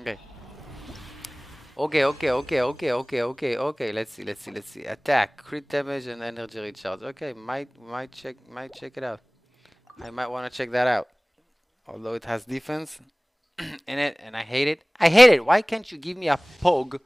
Okay. Okay, okay, okay, okay, okay, okay, okay. Let's see, let's see, let's see. Attack, crit damage, and energy recharge. Okay, might might check might check it out. I might want to check that out. Although it has defense in it, and I hate it. I hate it. Why can't you give me a pog,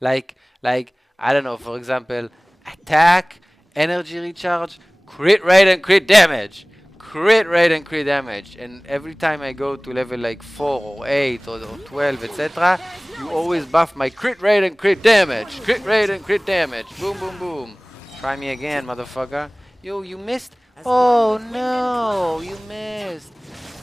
like like I don't know, for example, attack, energy recharge, crit rate and crit damage. Crit rate and crit damage. And every time I go to level like 4 or 8 or, or 12, etc., you always buff my crit rate and crit damage. Crit rate and crit damage. Boom, boom, boom. Try me again, motherfucker. Yo, you missed. Oh no, you missed.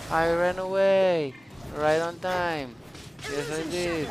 I ran away. Right on time. Yes, I did.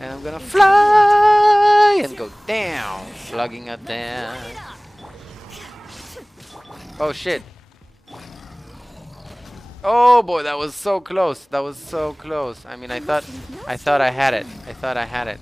And I'm gonna fly and go down. Slugging it down. Oh shit. Oh boy, that was so close. That was so close. I mean, I thought, I thought I had it. I thought I had it.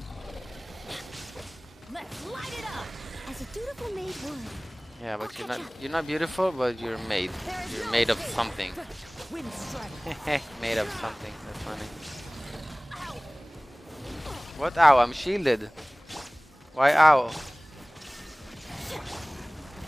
Yeah, but you're not you're not beautiful, but you're made. You're no made of something. Made of something. That's funny. What ow? I'm shielded. Why ow?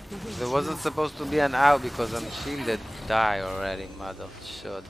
The There wasn't supposed to be an ow because I'm shielded. Die already, mother should.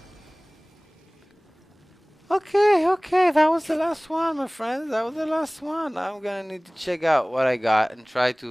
Okay, okay, that was the last one, my friends. That was the last one. I'm gonna need to check out what I got and try to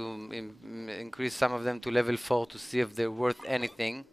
increase some of them to level 4 to see if they're worth anything.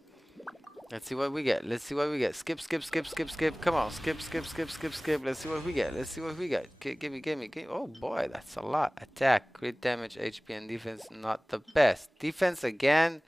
Let's see what we get. Let's see what we get. Skip, skip, skip, skip, skip. Come on, skip, skip, skip, skip, skip. Let's see what we get. Let's see what we get. G- give me, give me, give me. Oh boy, that's a lot. Attack, crit damage, HP, and defense. Not the best. Defense again.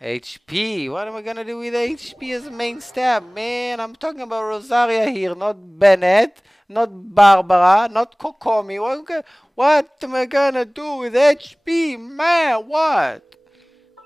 HP. What am I gonna do with HP as a main stat? Man, I'm talking about Rosaria here, not Bennett, not Barbara, not Kokomi. What, what am I gonna do with HP? Man, what?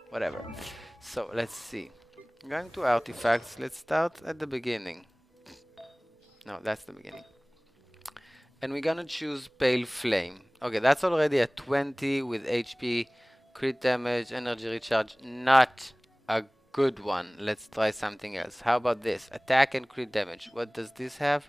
Whatever. So, let's see. Going to artifacts. Let's start at the beginning. No, that's the beginning. And we're gonna choose Pale Flame. Okay, that's already a 20 with HP crit damage, energy recharge, not a good one. Let's try something else. How about this? Attack and crit damage. What does this have?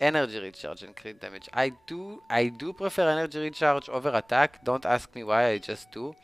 Energy recharge and crit damage. I do I do prefer energy recharge over attack. Don't ask me why, I just do.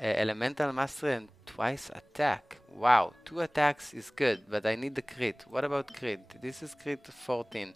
Uh, elemental mastery and twice attack. Wow, two attacks is good, but I need the crit. What about crit? This is crit 14.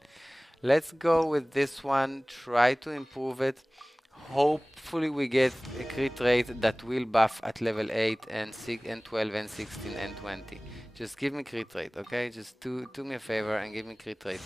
Let's go with this one. Try to improve it hopefully we get a crit rate that will buff at level 8 and 6 and 12 and 16 and 20 just give me crit rate okay? Just do do me a favor and give me crit rate.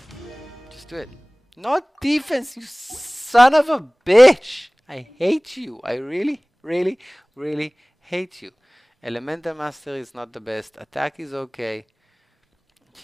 Just do it. Not defense you son of a bitch! I hate you. I really really really hate you. Elemental master is not the best. Attack is okay.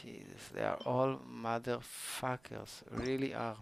Jesus they are all motherfuckers. Really are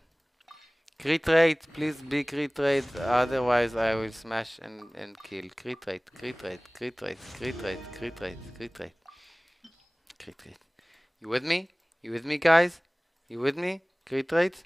Crit rate, please be crit rate, otherwise I will smash and, and kill. Crit rate, crit rate, crit rate, crit rate, crit rate, crit rate. Crit rate. You with me? You with me guys? You with me? Crit rate?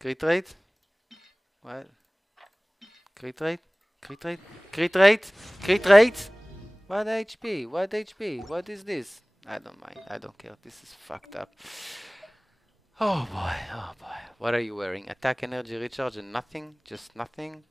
Crit rate? What? Crit rate? Crit rate? Crit rate? Crit rate? What HP? What HP? What is this? I don't mind. I don't care. This is fucked up. Oh boy, oh boy. What are you wearing? Attack, energy, recharge, and nothing? Just nothing?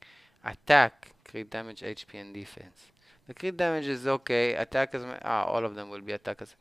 Attack, crit damage, HP, and defense. The crit damage is okay. Attack. Ah, all of them will be attackers.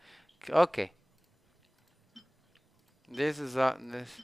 Okay. This is. Uh, this.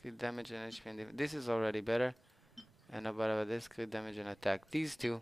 Crit damage and HP and defense. This is already better. And about about this, crit damage and attack. These two.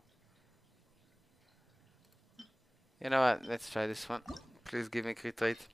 You know what? Let's try this one. Please give me crit rate.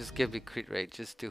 Just give me crit rate, just do.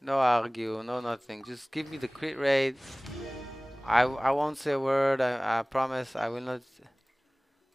No argue, no nothing. Just give me the crit rate. I, I won't say a word. I, I promise. I will not.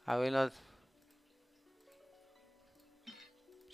I will not.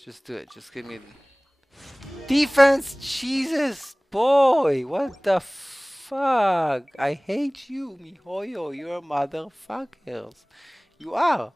Just do it. Just give me. Defense, Jesus, boy, what the fuck? I hate you, mihoyo. You're motherfuckers. You are.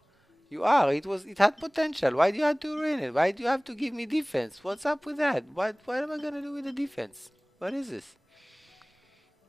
You are. It was. It had potential. Why do you have to ruin it? Why do you have to give me defense? What's up with that? What? What am I gonna do with the defense? What is this?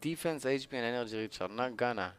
Defense, HP, and energy recharge. Not gonna.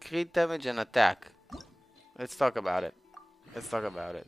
Crit damage and attack. Let's talk about it. Let's talk about it.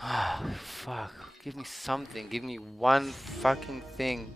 Ah, fuck. Give me something. Give me one fucking thing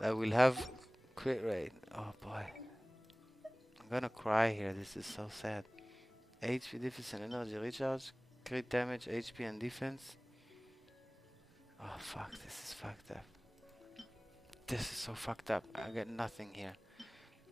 that will have crit rate. Oh boy. I'm gonna cry here. This is so sad. HP defense and energy recharge, crit damage, HP and defense. Oh fuck, this is fucked up. This is so fucked up. I get nothing here.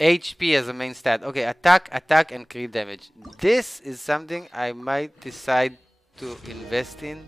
HP as a main stat. Okay, attack, attack, and crit damage. This is something I might decide to invest in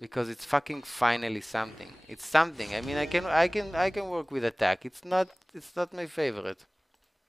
because it's fucking finally something. It's something. I mean, I can, I can, I can work with attack. It's not, it's not my favorite.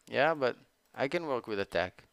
Yeah, but I can work with attack.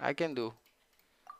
I can do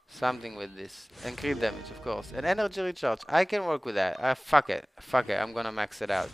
something with this. And crit damage, of course. And energy recharge. I can work with that. Uh, fuck it. Fuck it. I'm gonna max it out.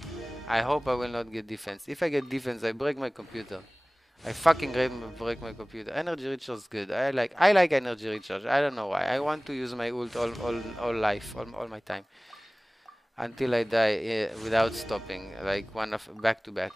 I hope I will not get defense. If I get defense, I break my computer. I fucking break my, break my computer. Energy recharge is good. I like I like energy recharge. I don't know why. I want to use my ult all all, all life, all, all my time. Until I die uh, without stopping. Like one of back to back.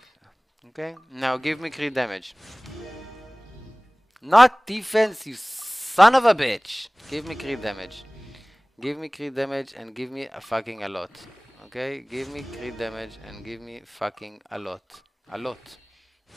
Okay? Now give me crit damage. Not defense, you son of a bitch. Give me crit damage. Give me crit damage and give me a fucking a lot. Okay? Give me crit damage and give me fucking a lot. A lot.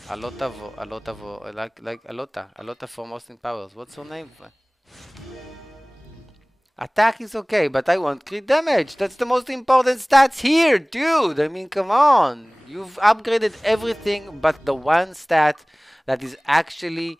A lot of, a lot of, like, like Alotta. Alotta from Austin Powers. What's her name? Attack is okay, but I want crit damage. That's the most important stats here, dude. I mean, come on. You've upgraded everything but the one stat that is actually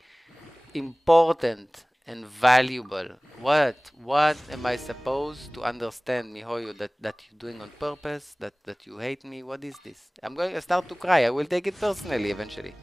important and valuable. What? What am I supposed to understand, Mihoyo? That that you're doing on purpose? That that you hate me? What is this? I'm going to start to cry. I will take it personally eventually.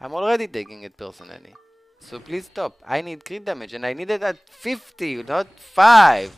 I'm already taking it personally. So please stop. I need crit damage and I need it at 50, not 5.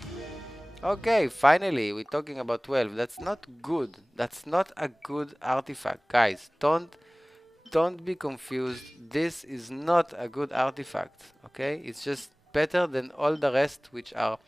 Okay, finally, we're talking about 12. That's not good. That's not a good artifact. Guys, don't don't be confused. This is not a good artifact. Okay? It's just better than all the rest which are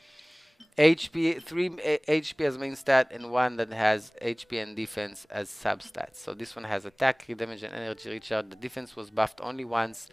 HP 3 eh, HP as main stat and one that has HP and defense as substats. So this one has attack, damage and energy recharge. The defense was buffed only once.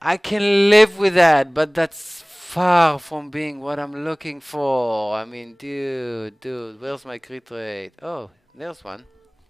I can live with that, but that's far from being what I'm looking for. I mean, dude, dude, where's my crit rate? Oh, there's one.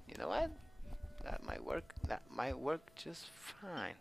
You know what? That might work. That might work just fine.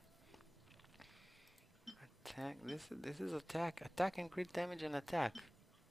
Attack. This is this is attack. Attack and crit damage and attack.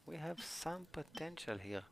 We have some potential here.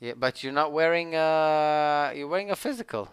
Yeah, but you're not wearing uh you're wearing a physical.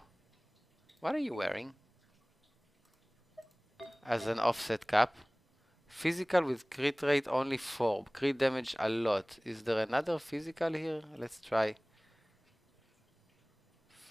What are you wearing? as an offset cap. Physical with crit rate only 4. Crit damage a lot. Is there another physical here? Let's try.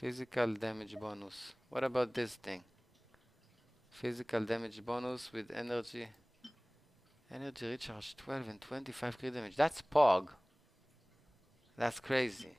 Physical damage bonus. What about this thing? Physical damage bonus with energy. Energy recharge 12 and 25 crit damage. That's POG. That's crazy.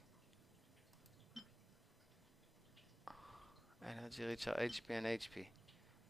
Energy recharge HP and HP.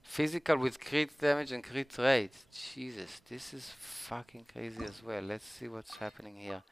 Physical with crit damage and crit rate. Jesus, this is fucking crazy as well. Let's see what's happening here.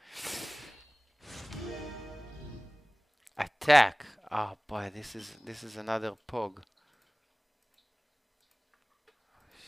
Attack. Oh boy, this is this is another pog.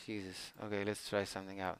Jesus. Okay, let's try something out.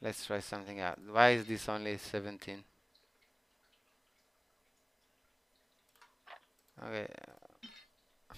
Let's try something out. Why is this only 17? Okay. Uh,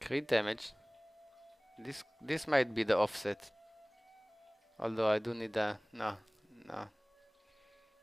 crit damage. This this might be the offset. Although I do need a no no.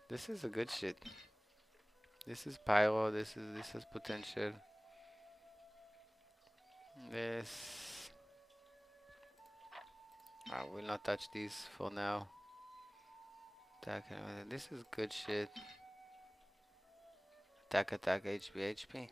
This is a good shit. This is pyro. This is this has potential. This I will not touch these for now. Attack. Uh, this is good shit. Attack, attack, HP, HP.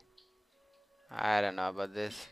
I don't know about this.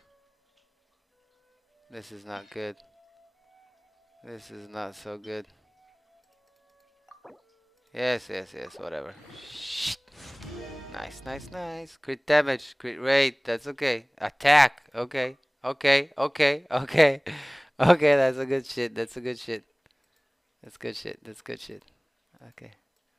This is not good. This is not so good. Yes, yes, yes, whatever. Shit. Nice, nice, nice. Crit damage, crit rate, that's okay. Attack, okay, okay, okay, okay. Okay, that's a good shit, that's a good shit. That's good shit, that's good shit. Okay,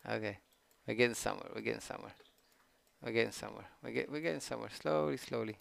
okay. We're getting somewhere, we're getting somewhere. We're getting somewhere. We're, get, we're getting somewhere, slowly, slowly.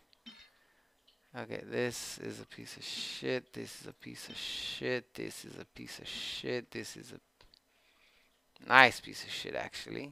Okay, this is a piece of shit. This is a piece of shit. This is a piece of shit. This is a nice piece of shit, actually.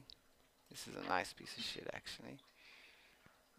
This is a nice piece of shit, actually.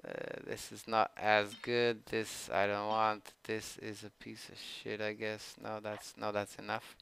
Uh, this is not as good. This I don't want. This is a piece of shit, I guess. No, that's no, that's enough.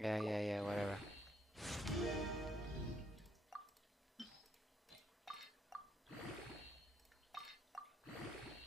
Yeah, yeah, yeah, whatever.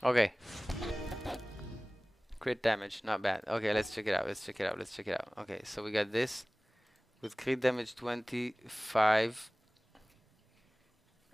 Okay. Crit damage, not bad. Okay, let's check it out. Let's check it out. Let's check it out. Okay, so we got this with crit damage 25,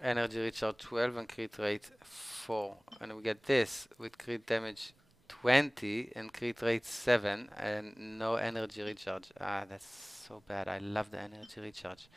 energy recharge 12, and crit rate 4. And we get this with crit damage 20 and crit rate 7 and no energy recharge. Ah, that's so bad. I love the energy recharge.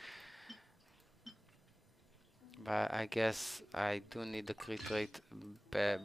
But I guess I do need the crit rate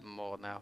more now.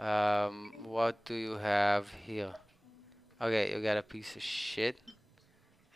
Um, what do you have here? Okay, you got a piece of shit.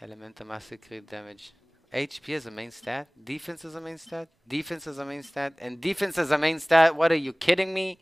Elemental massive crit damage. HP is a main stat. Defense is a main stat. Defense is a main stat. And defense is a main stat. What are you kidding me?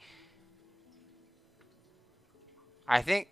I think.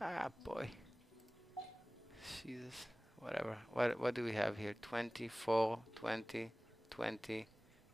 Ah, boy. Jesus. Whatever. What what do we have here? 24, 20, 20,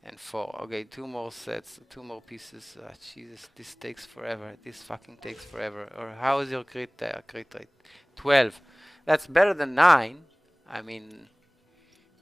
and 4. Okay, two more sets, two more pieces. Ah, Jesus, this takes forever. This fucking takes forever. Or how is your crit, uh, crit rate? 12. That's better than 9. I mean,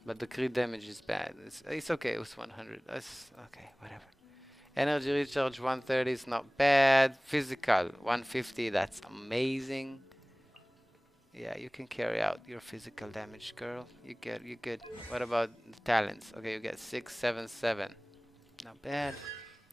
but the crit damage is bad. It's, it's okay, it was 100. That's okay, whatever. Energy recharge 130 is not bad. Physical 150, that's amazing. Yeah, you can carry out your physical damage, girl. You get, you good. What about talents? Okay, you get six, seven, seven. Not bad,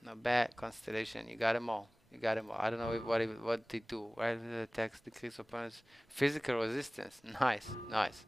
not bad. Constellation, you got them all. You got them all. I don't know what what they do. Right, the attacks decrease opponents' physical resistance. Nice, nice.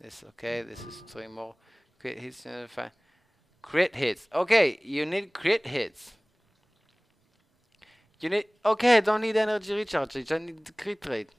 This okay. This is three more. Crit hits. Fine. Crit hits. Okay, you need crit hits. You need. Okay, I don't need energy recharge. I just need crit rate.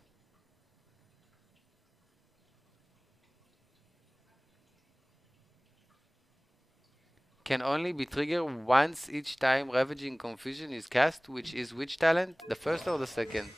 Can only be triggered once each time Ravaging Confusion is cast, which is which talent? The first or the second?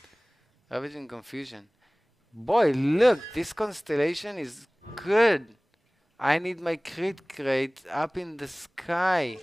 Ravaging Confusion. Boy, look, this constellation is good. I need my crit rate up in the sky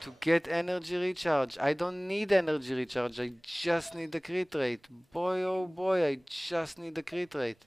to get energy recharge. I don't need energy recharge, I just need the crit rate. Boy, oh boy, I just need the crit rate.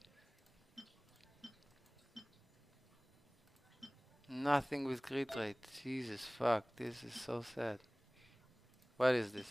Nothing with crit rate. Jesus fuck, this is so sad. What is this?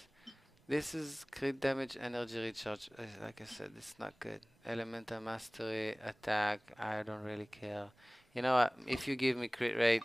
This is crit damage, energy recharge. Uh, Like I said, it's not good. Elemental mastery, attack. I don't really care. You know what? If you give me crit rate,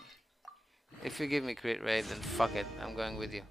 if you give me crit rate, then fuck it. I'm going with you.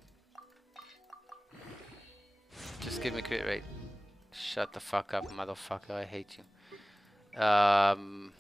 Just give me crit rate. Shut the fuck up, motherfucker. I hate you. Um,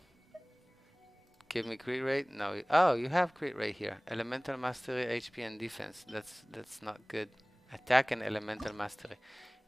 give me crit rate. No. Oh, you have crit rate here. Elemental mastery, HP, and defense. That's that's not good. Attack and elemental mastery.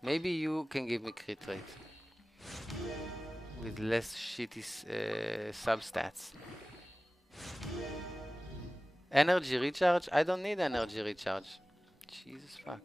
Maybe you can give me crit rate with less shitty uh, substats. Energy recharge? I don't need energy recharge. Jesus fuck.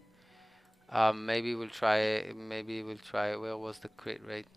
Um, maybe we'll try. Maybe we'll try. Where was the crit rate?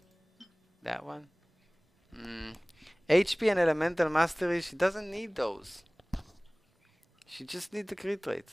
That one. Mm. HP and elemental mastery. She doesn't need those. She just needs the crit rate.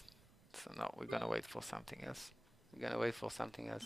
So no, we're gonna wait for something else. We're gonna wait for something else.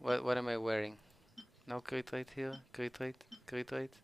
What what am I wearing? No crit rate here. Crit rate. Crit rate.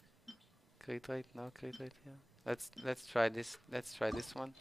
Crit rate. No crit rate here. Let's let's try this. Let's try this one.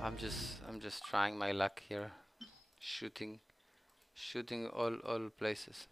I'm just I'm just trying my luck here, shooting, shooting all all places.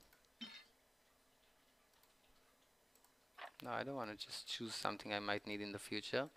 No, I don't want to just choose something I might need in the future.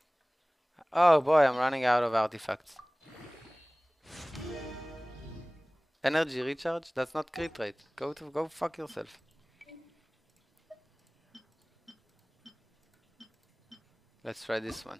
Oh boy, I'm running out of artifacts. Energy recharge? That's not crit rate. Go to go fuck yourself. Let's try this one.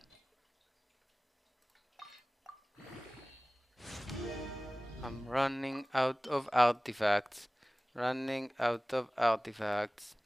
I'm running out of artifacts. Running out of artifacts.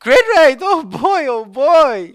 Crit rate! Oh boy, oh boy!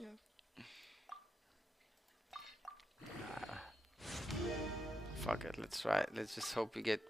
Fuck it, let's try it. Let's just hope we get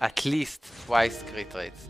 at least twice crit rates.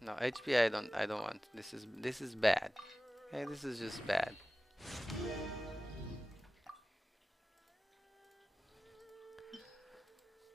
No, HP I don't I don't want. This is this is bad. Okay, this is just bad.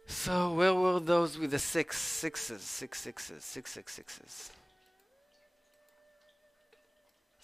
So where were those with the six sixes, six sixes, six six sixes?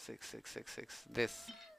Six six six six. This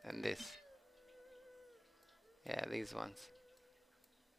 and this. Yeah, these ones.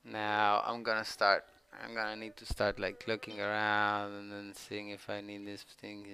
Now I'm gonna start. I'm gonna need to start like looking around and then seeing if I need this thing.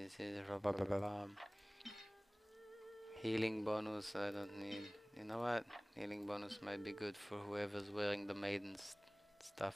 Healing bonus. I don't need. You know what? Healing bonus might be good for whoever's wearing the maiden's stuff.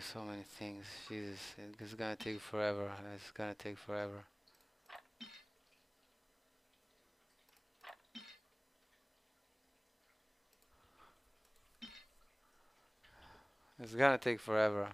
So many things. Jesus, it's gonna take forever. It's gonna take forever. It's gonna take forever.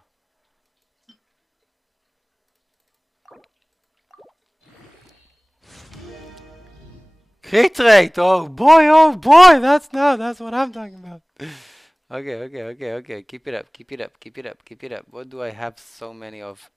Hit rate! Oh boy, oh boy! That's now, that's what I'm talking about. okay, okay, okay, okay. Keep it up, keep it up, keep it up, keep it up. What do I have so many of?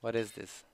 What is this?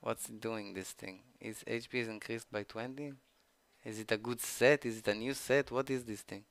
What's doing this thing? Is HP is increased by 20? Is it a good set? Is it a new set? What is this thing?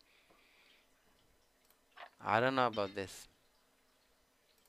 I don't know about this.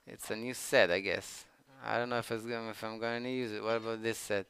It's a new set, I guess. I don't know if it's gonna if I'm gonna use it. What about this set?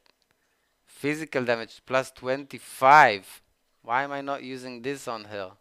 Physical damage plus 25. Why am I not using this on her?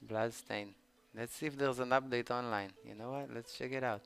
Bloodstain. Let's see if there's an update online. You know what? Let's check it out.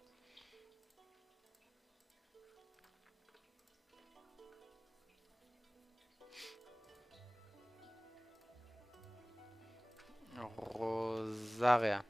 Rosaria.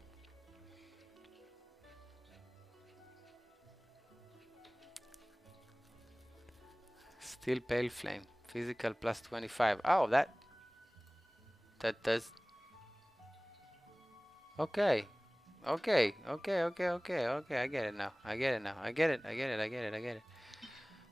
Still pale flame. Physical plus 25. Oh, that... That does... Okay. Okay. Okay, okay, okay, okay. I get it now. I get it now. I get it. I get it. I get it. I get it.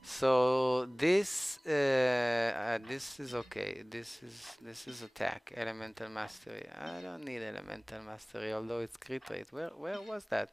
So this uh, uh, this is okay. This is this is attack elemental mastery. I don't need elemental mastery, although it's crit rate. Where where was that?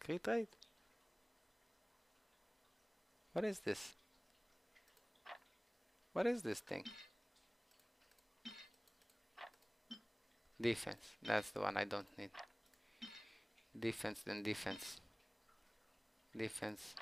Crit rate? What is this? What is this thing? Defense. That's the one I don't need. Defense then defense. Defense.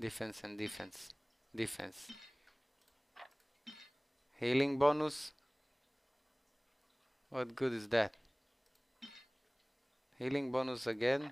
Defense and defense. Defense. Healing bonus. What good is that? Healing bonus again.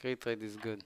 Crit rate is good.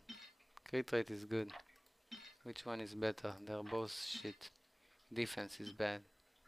Crit rate is good. Which one is better? They're both shit. Defense is bad.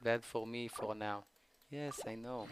Bad for me for now. Yes, I know.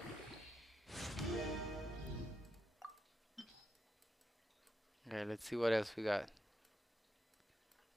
Okay, let's see what else we got.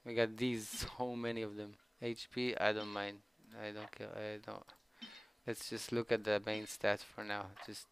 We got these, so many of them. HP, I don't mind. I don't care. I don't. Let's just look at the main stats for now. Just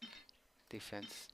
defense.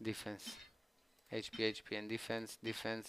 Defense. HP, HP, and defense. Defense.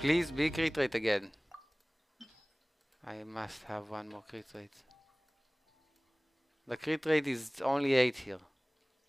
Please be crit rate again. I must have one more crit rate. The crit rate is only 8 here.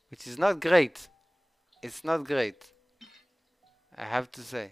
Which is not great. It's not great. I have to say.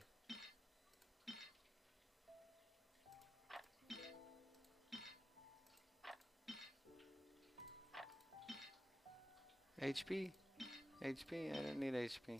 HP? HP? I don't need HP.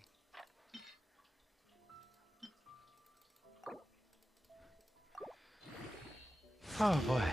Oh boy.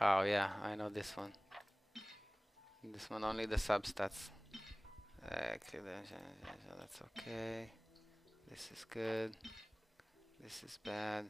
Oh yeah, I know this one. This one only the substats. That's okay. This is good. This is bad.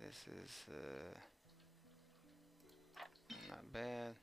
This is uh, not bad.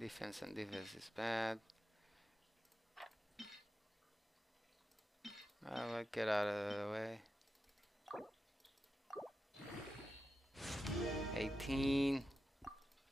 Defense and defense is bad. I will get out of the way. 18.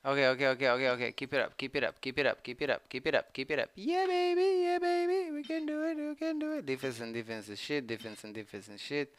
Okay, okay, okay, okay, okay. Keep it up, keep it up, keep it up, keep it up, keep it up, keep it up. Yeah, baby, yeah, baby. We can do it, we can do it. Defense and defense is shit, defense and defense is shit.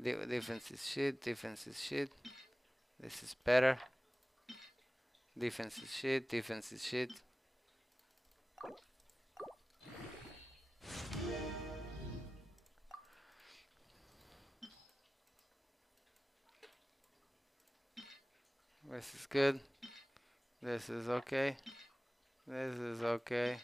De defense is shit, defense is shit. This is better. Defense is shit, defense is shit. This is good. This is okay. This is okay.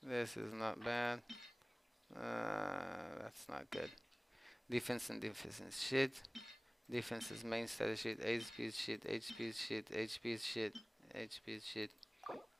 This is not bad. Uh, that's not good. Defense and defense is shit. Defense is main status shit. HP is shit. HP is shit. HP is shit. HP is shit.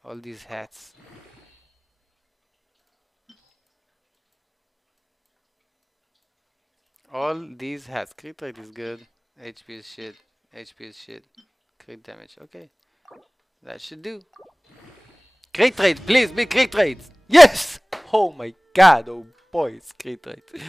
All these hats. All these hats. crit rate is good. HP is shit. HP is shit. Crit damage. Okay. That should do. Crit rate, please be crit rate. Yes! Oh my god, oh boy, it's crit rate.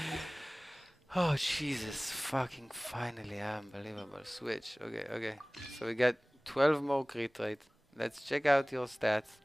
Oh Jesus, fucking finally, unbelievable. Switch. Okay, okay. So we got 12 more crit rate. Let's check out your stats.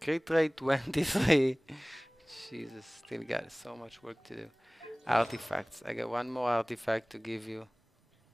Crit rate 23. Jesus, still got so much work to do. Artifacts. I got one more artifact to give you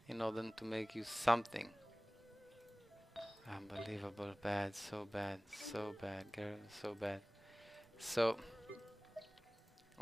in order to make you something. Unbelievable bad, so bad, so bad, girl, so bad. So,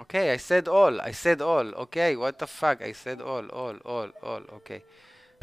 okay, I said all, I said all, okay, what the fuck, I said all, all, all, all, okay.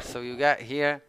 So you got here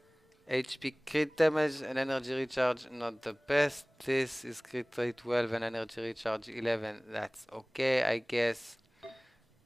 HP crit damage and energy recharge, not the best. This is crit rate 12 and energy recharge 11, that's okay, I guess.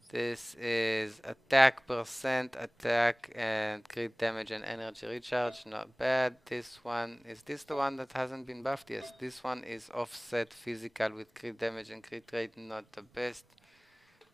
This is attack percent, attack and crit damage and energy recharge, not bad. This one, is this the one that hasn't been buffed? Yes, this one is offset physical with crit damage and crit rate, not the best.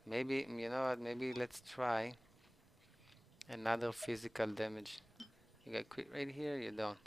Maybe, you know what, maybe let's try another physical damage. You got crit rate here? You don't.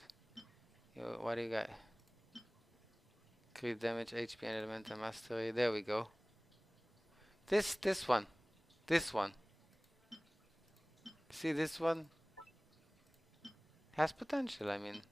You, what do you got? Crit damage, HP and elemental mastery, there we go. This, this one. This one. See this one? Has potential, I mean.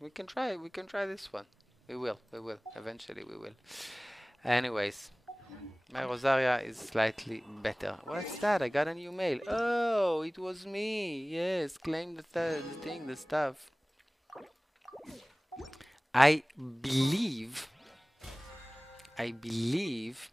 We can try, we can try this one. We will, we will. Eventually we will. Anyways. My Rosaria is slightly better. What's that? I got a new mail. Oh, it was me. Yes, claim the, th the thing, the stuff. I believe, I believe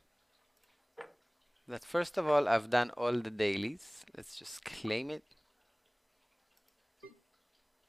that first of all I've done all the dailies. Let's just claim it.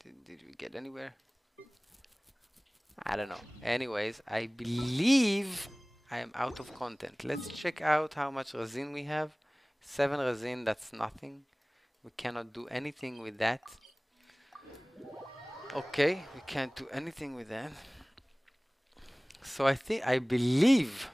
Did, did we get anywhere? I don't know. Anyways I believe I am out of content. Let's check out how much resin we have. 7 resin that's nothing. We cannot do anything with that. Okay we can't do anything with that. So I think I believe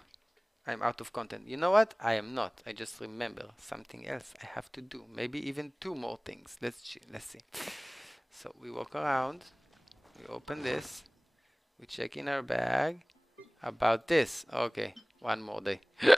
I'm out of content. You know what? I am not. I just remember something else I have to do. Maybe even two more things. Let's let's see. So we walk around. We open this. We check in our bag. About this. Okay. One more day.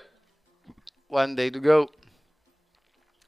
One day to go.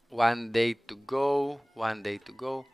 One day to go. One day to go.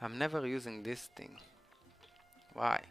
I'm never using this thing. Why?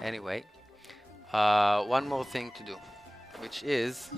Anyway. Uh, one more thing to do which is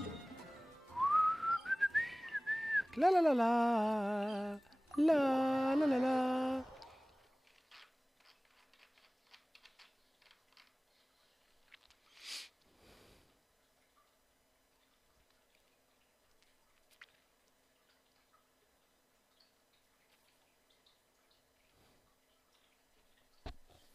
la la la la. La la la la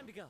Time to go.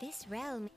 This realm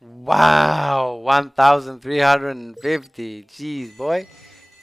Wow, 1,350. Jeez, boy.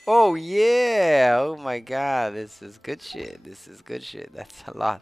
Oh, yeah. Oh, my God. This is good shit. This is good shit. That's a lot.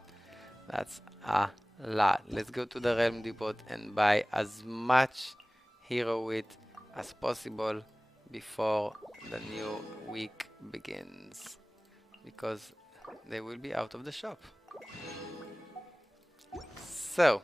That's a lot. Let's go to the Realm Depot and buy as much hero's wit as possible before the new week begins. Because they will be out of the shop. So,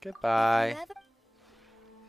goodbye.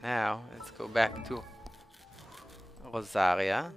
Now, let's go back to Rosaria.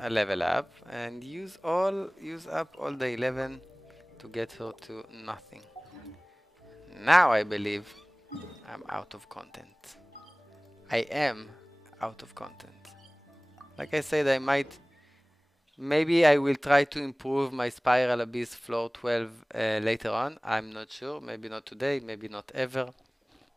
A level up and use all use up all the 11 to get her to nothing. Now I believe I'm out of content. I am out of content. Like I said, I might maybe I will try to improve my Spiral Abyss floor 12 uh, later on. I'm not sure. Maybe not today, maybe not ever.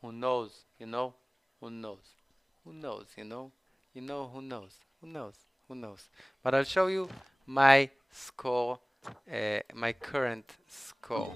Who knows, you know? Who knows? Who knows, you know? You know who knows? Who knows? Who knows? But I'll show you my score, uh, my current score.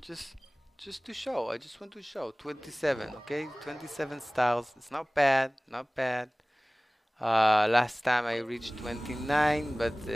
Just just to show. I just want to show 27, okay? 27 stars. It's not bad, not bad. Uh, last time I reached 29, but uh,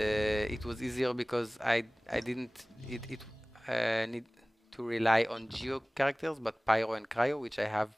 it was easier because I I didn't it it uh, need to rely on geo characters, but pyro and cryo, which I have.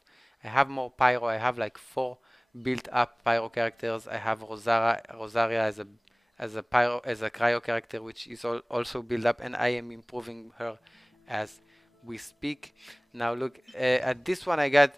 I have more pyro. I have like four built up pyro characters. I have Rosara, Rosaria as a as a pyro as a cryo character, which is al also built up, and I am improving her as we speak. Now look uh, at this one. I got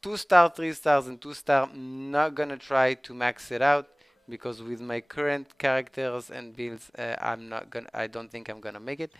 two star, three stars, and two star. Not gonna try to max it out because with my current characters and builds, uh, I'm not gonna. I don't think I'm gonna make it.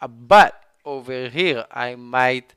Uh, but over here, I might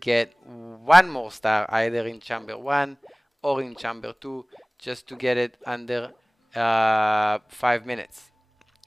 get one more star either in chamber one or in chamber two just to get it under uh, five minutes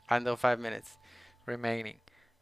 under five minutes remaining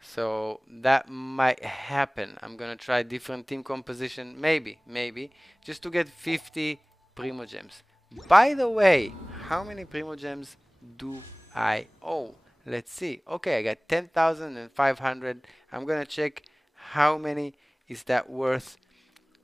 so that might happen. I'm gonna try different team composition maybe maybe just to get 50 primogems. By the way how many primogems do I owe? Let's see. Okay I got 10,500 I'm gonna check how many is that worth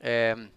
um,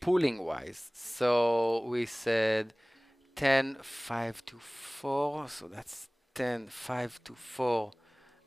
pooling wise. So we said 10 5 to 4 so that's 10 5 to 4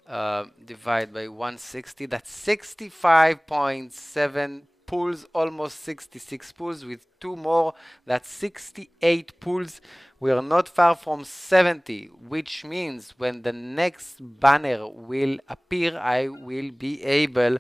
uh, divide by 160 that's 65.7 pools almost 66 pools with two more that's 68 pools. We are not far from 70 which means when the next banner will appear I will be able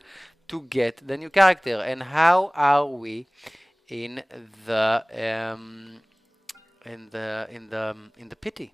to get the new character. And how are we in the um, in the in the um, in the pity?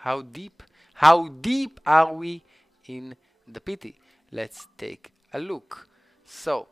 How deep how deep are we in the pity. Let's take a look. So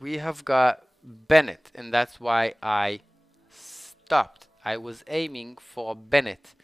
we have got Bennett and that's why I stopped. I was aiming for Bennett.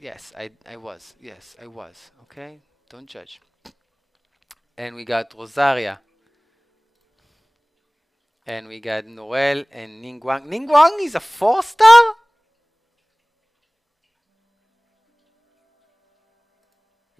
Yes I, I was. Yes I was. Okay? Don't judge. And we got Rosaria. And we got Noelle and Ningguang Ningguang is a four star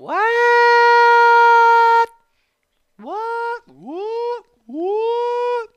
What? What? What? What?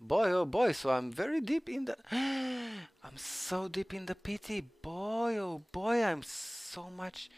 Boy, oh boy, so I'm very deep in the... I'm so deep in the pity. Boy, oh boy, I'm so much...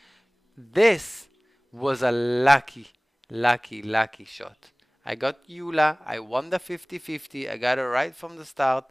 This was a lucky, lucky, lucky shot. I got Eula. I won the 50-50. I got it right from the start.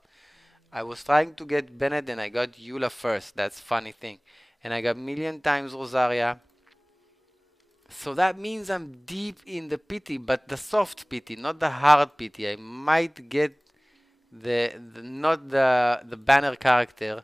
I was trying to get Bennett and I got Eula first. That's funny thing. And I got million times Rosaria. So that means I'm deep in the pity, but the soft pity, not the hard pity. I might get the, the not the the banner character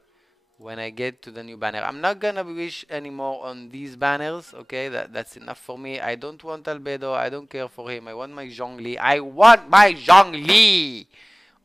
when I get to the new banner. I'm not gonna wish anymore on these banners, okay? That that's enough for me. I don't want Albedo, I don't care for him. I want my Zhongli. I want my Zhongli!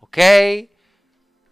Okay?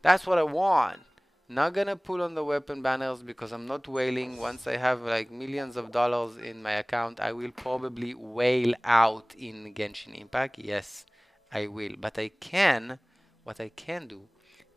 That's what I want. Not gonna pull on the weapon banners because I'm not whaling. Once I have like millions of dollars in my account, I will probably whale out in Genshin Impact. Yes, I will. But I can, what I can do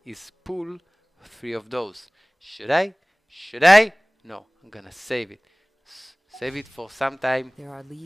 is pull three of those. Should I? Should I? No, I'm gonna save it. S save it for sometime,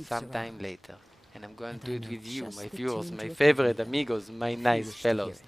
sometime around. later. And I'm going to do it with you, my viewers, my favorite amigos, my nice fellows.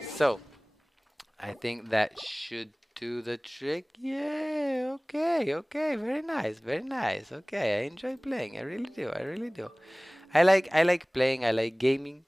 So, I think that should do the trick. Yeah, okay, okay, very nice, very nice. Okay, I enjoy playing. I really do. I really do. I like I like playing. I like gaming.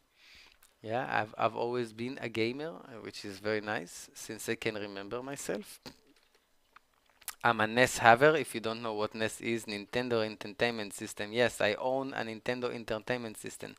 Yeah, I've I've always been a gamer, which is very nice since I can remember myself. I'm a NES haver. If you don't know what NES is, Nintendo Entertainment System. Yes, I own a Nintendo Entertainment System.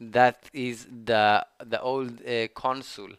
That is the the old uh, console uh,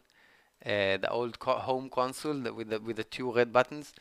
the old co home console with the with the two red buttons.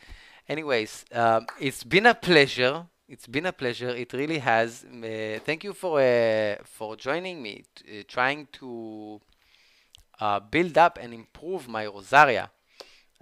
Anyways, um, it's been a pleasure. It's been a pleasure. It really has. Uh, thank you for uh, for joining me, uh, trying to uh, build up and improve my Rosaria.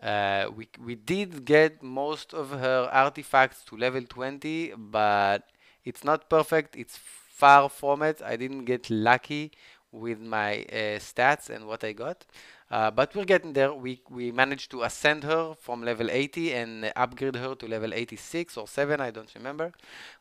Uh, we we did get most of her artifacts to level 20, but it's not perfect. It's far from it. I didn't get lucky with my stats and what I got. Uh, but we're getting there. We, we managed to ascend her from level 80 and upgrade her to level 86 or 7, I don't remember,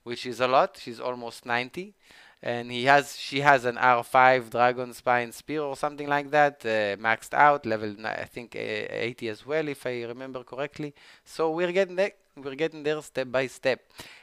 which is a lot. She's almost 90. and he has she has an R5 Dragonspine Spear or something like that, uh, maxed out, level I think uh, 80 as well, if I remember correctly. So we're getting there, we're getting there step by step.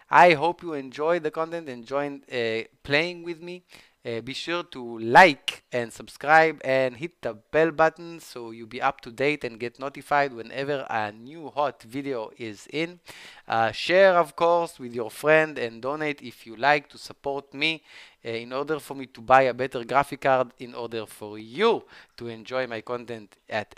I hope you enjoy the content and join uh, playing with me. Uh, be sure to like and subscribe and hit the bell button so you'll be up to date and get notified whenever a new hot video is in. Uh, share, of course, with your friend and donate if you like to support me uh, in order for me to buy a better graphic card in order for you to enjoy my content at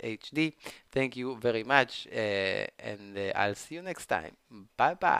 HD. Thank you very much uh, and uh, I'll see you next time. Bye bye.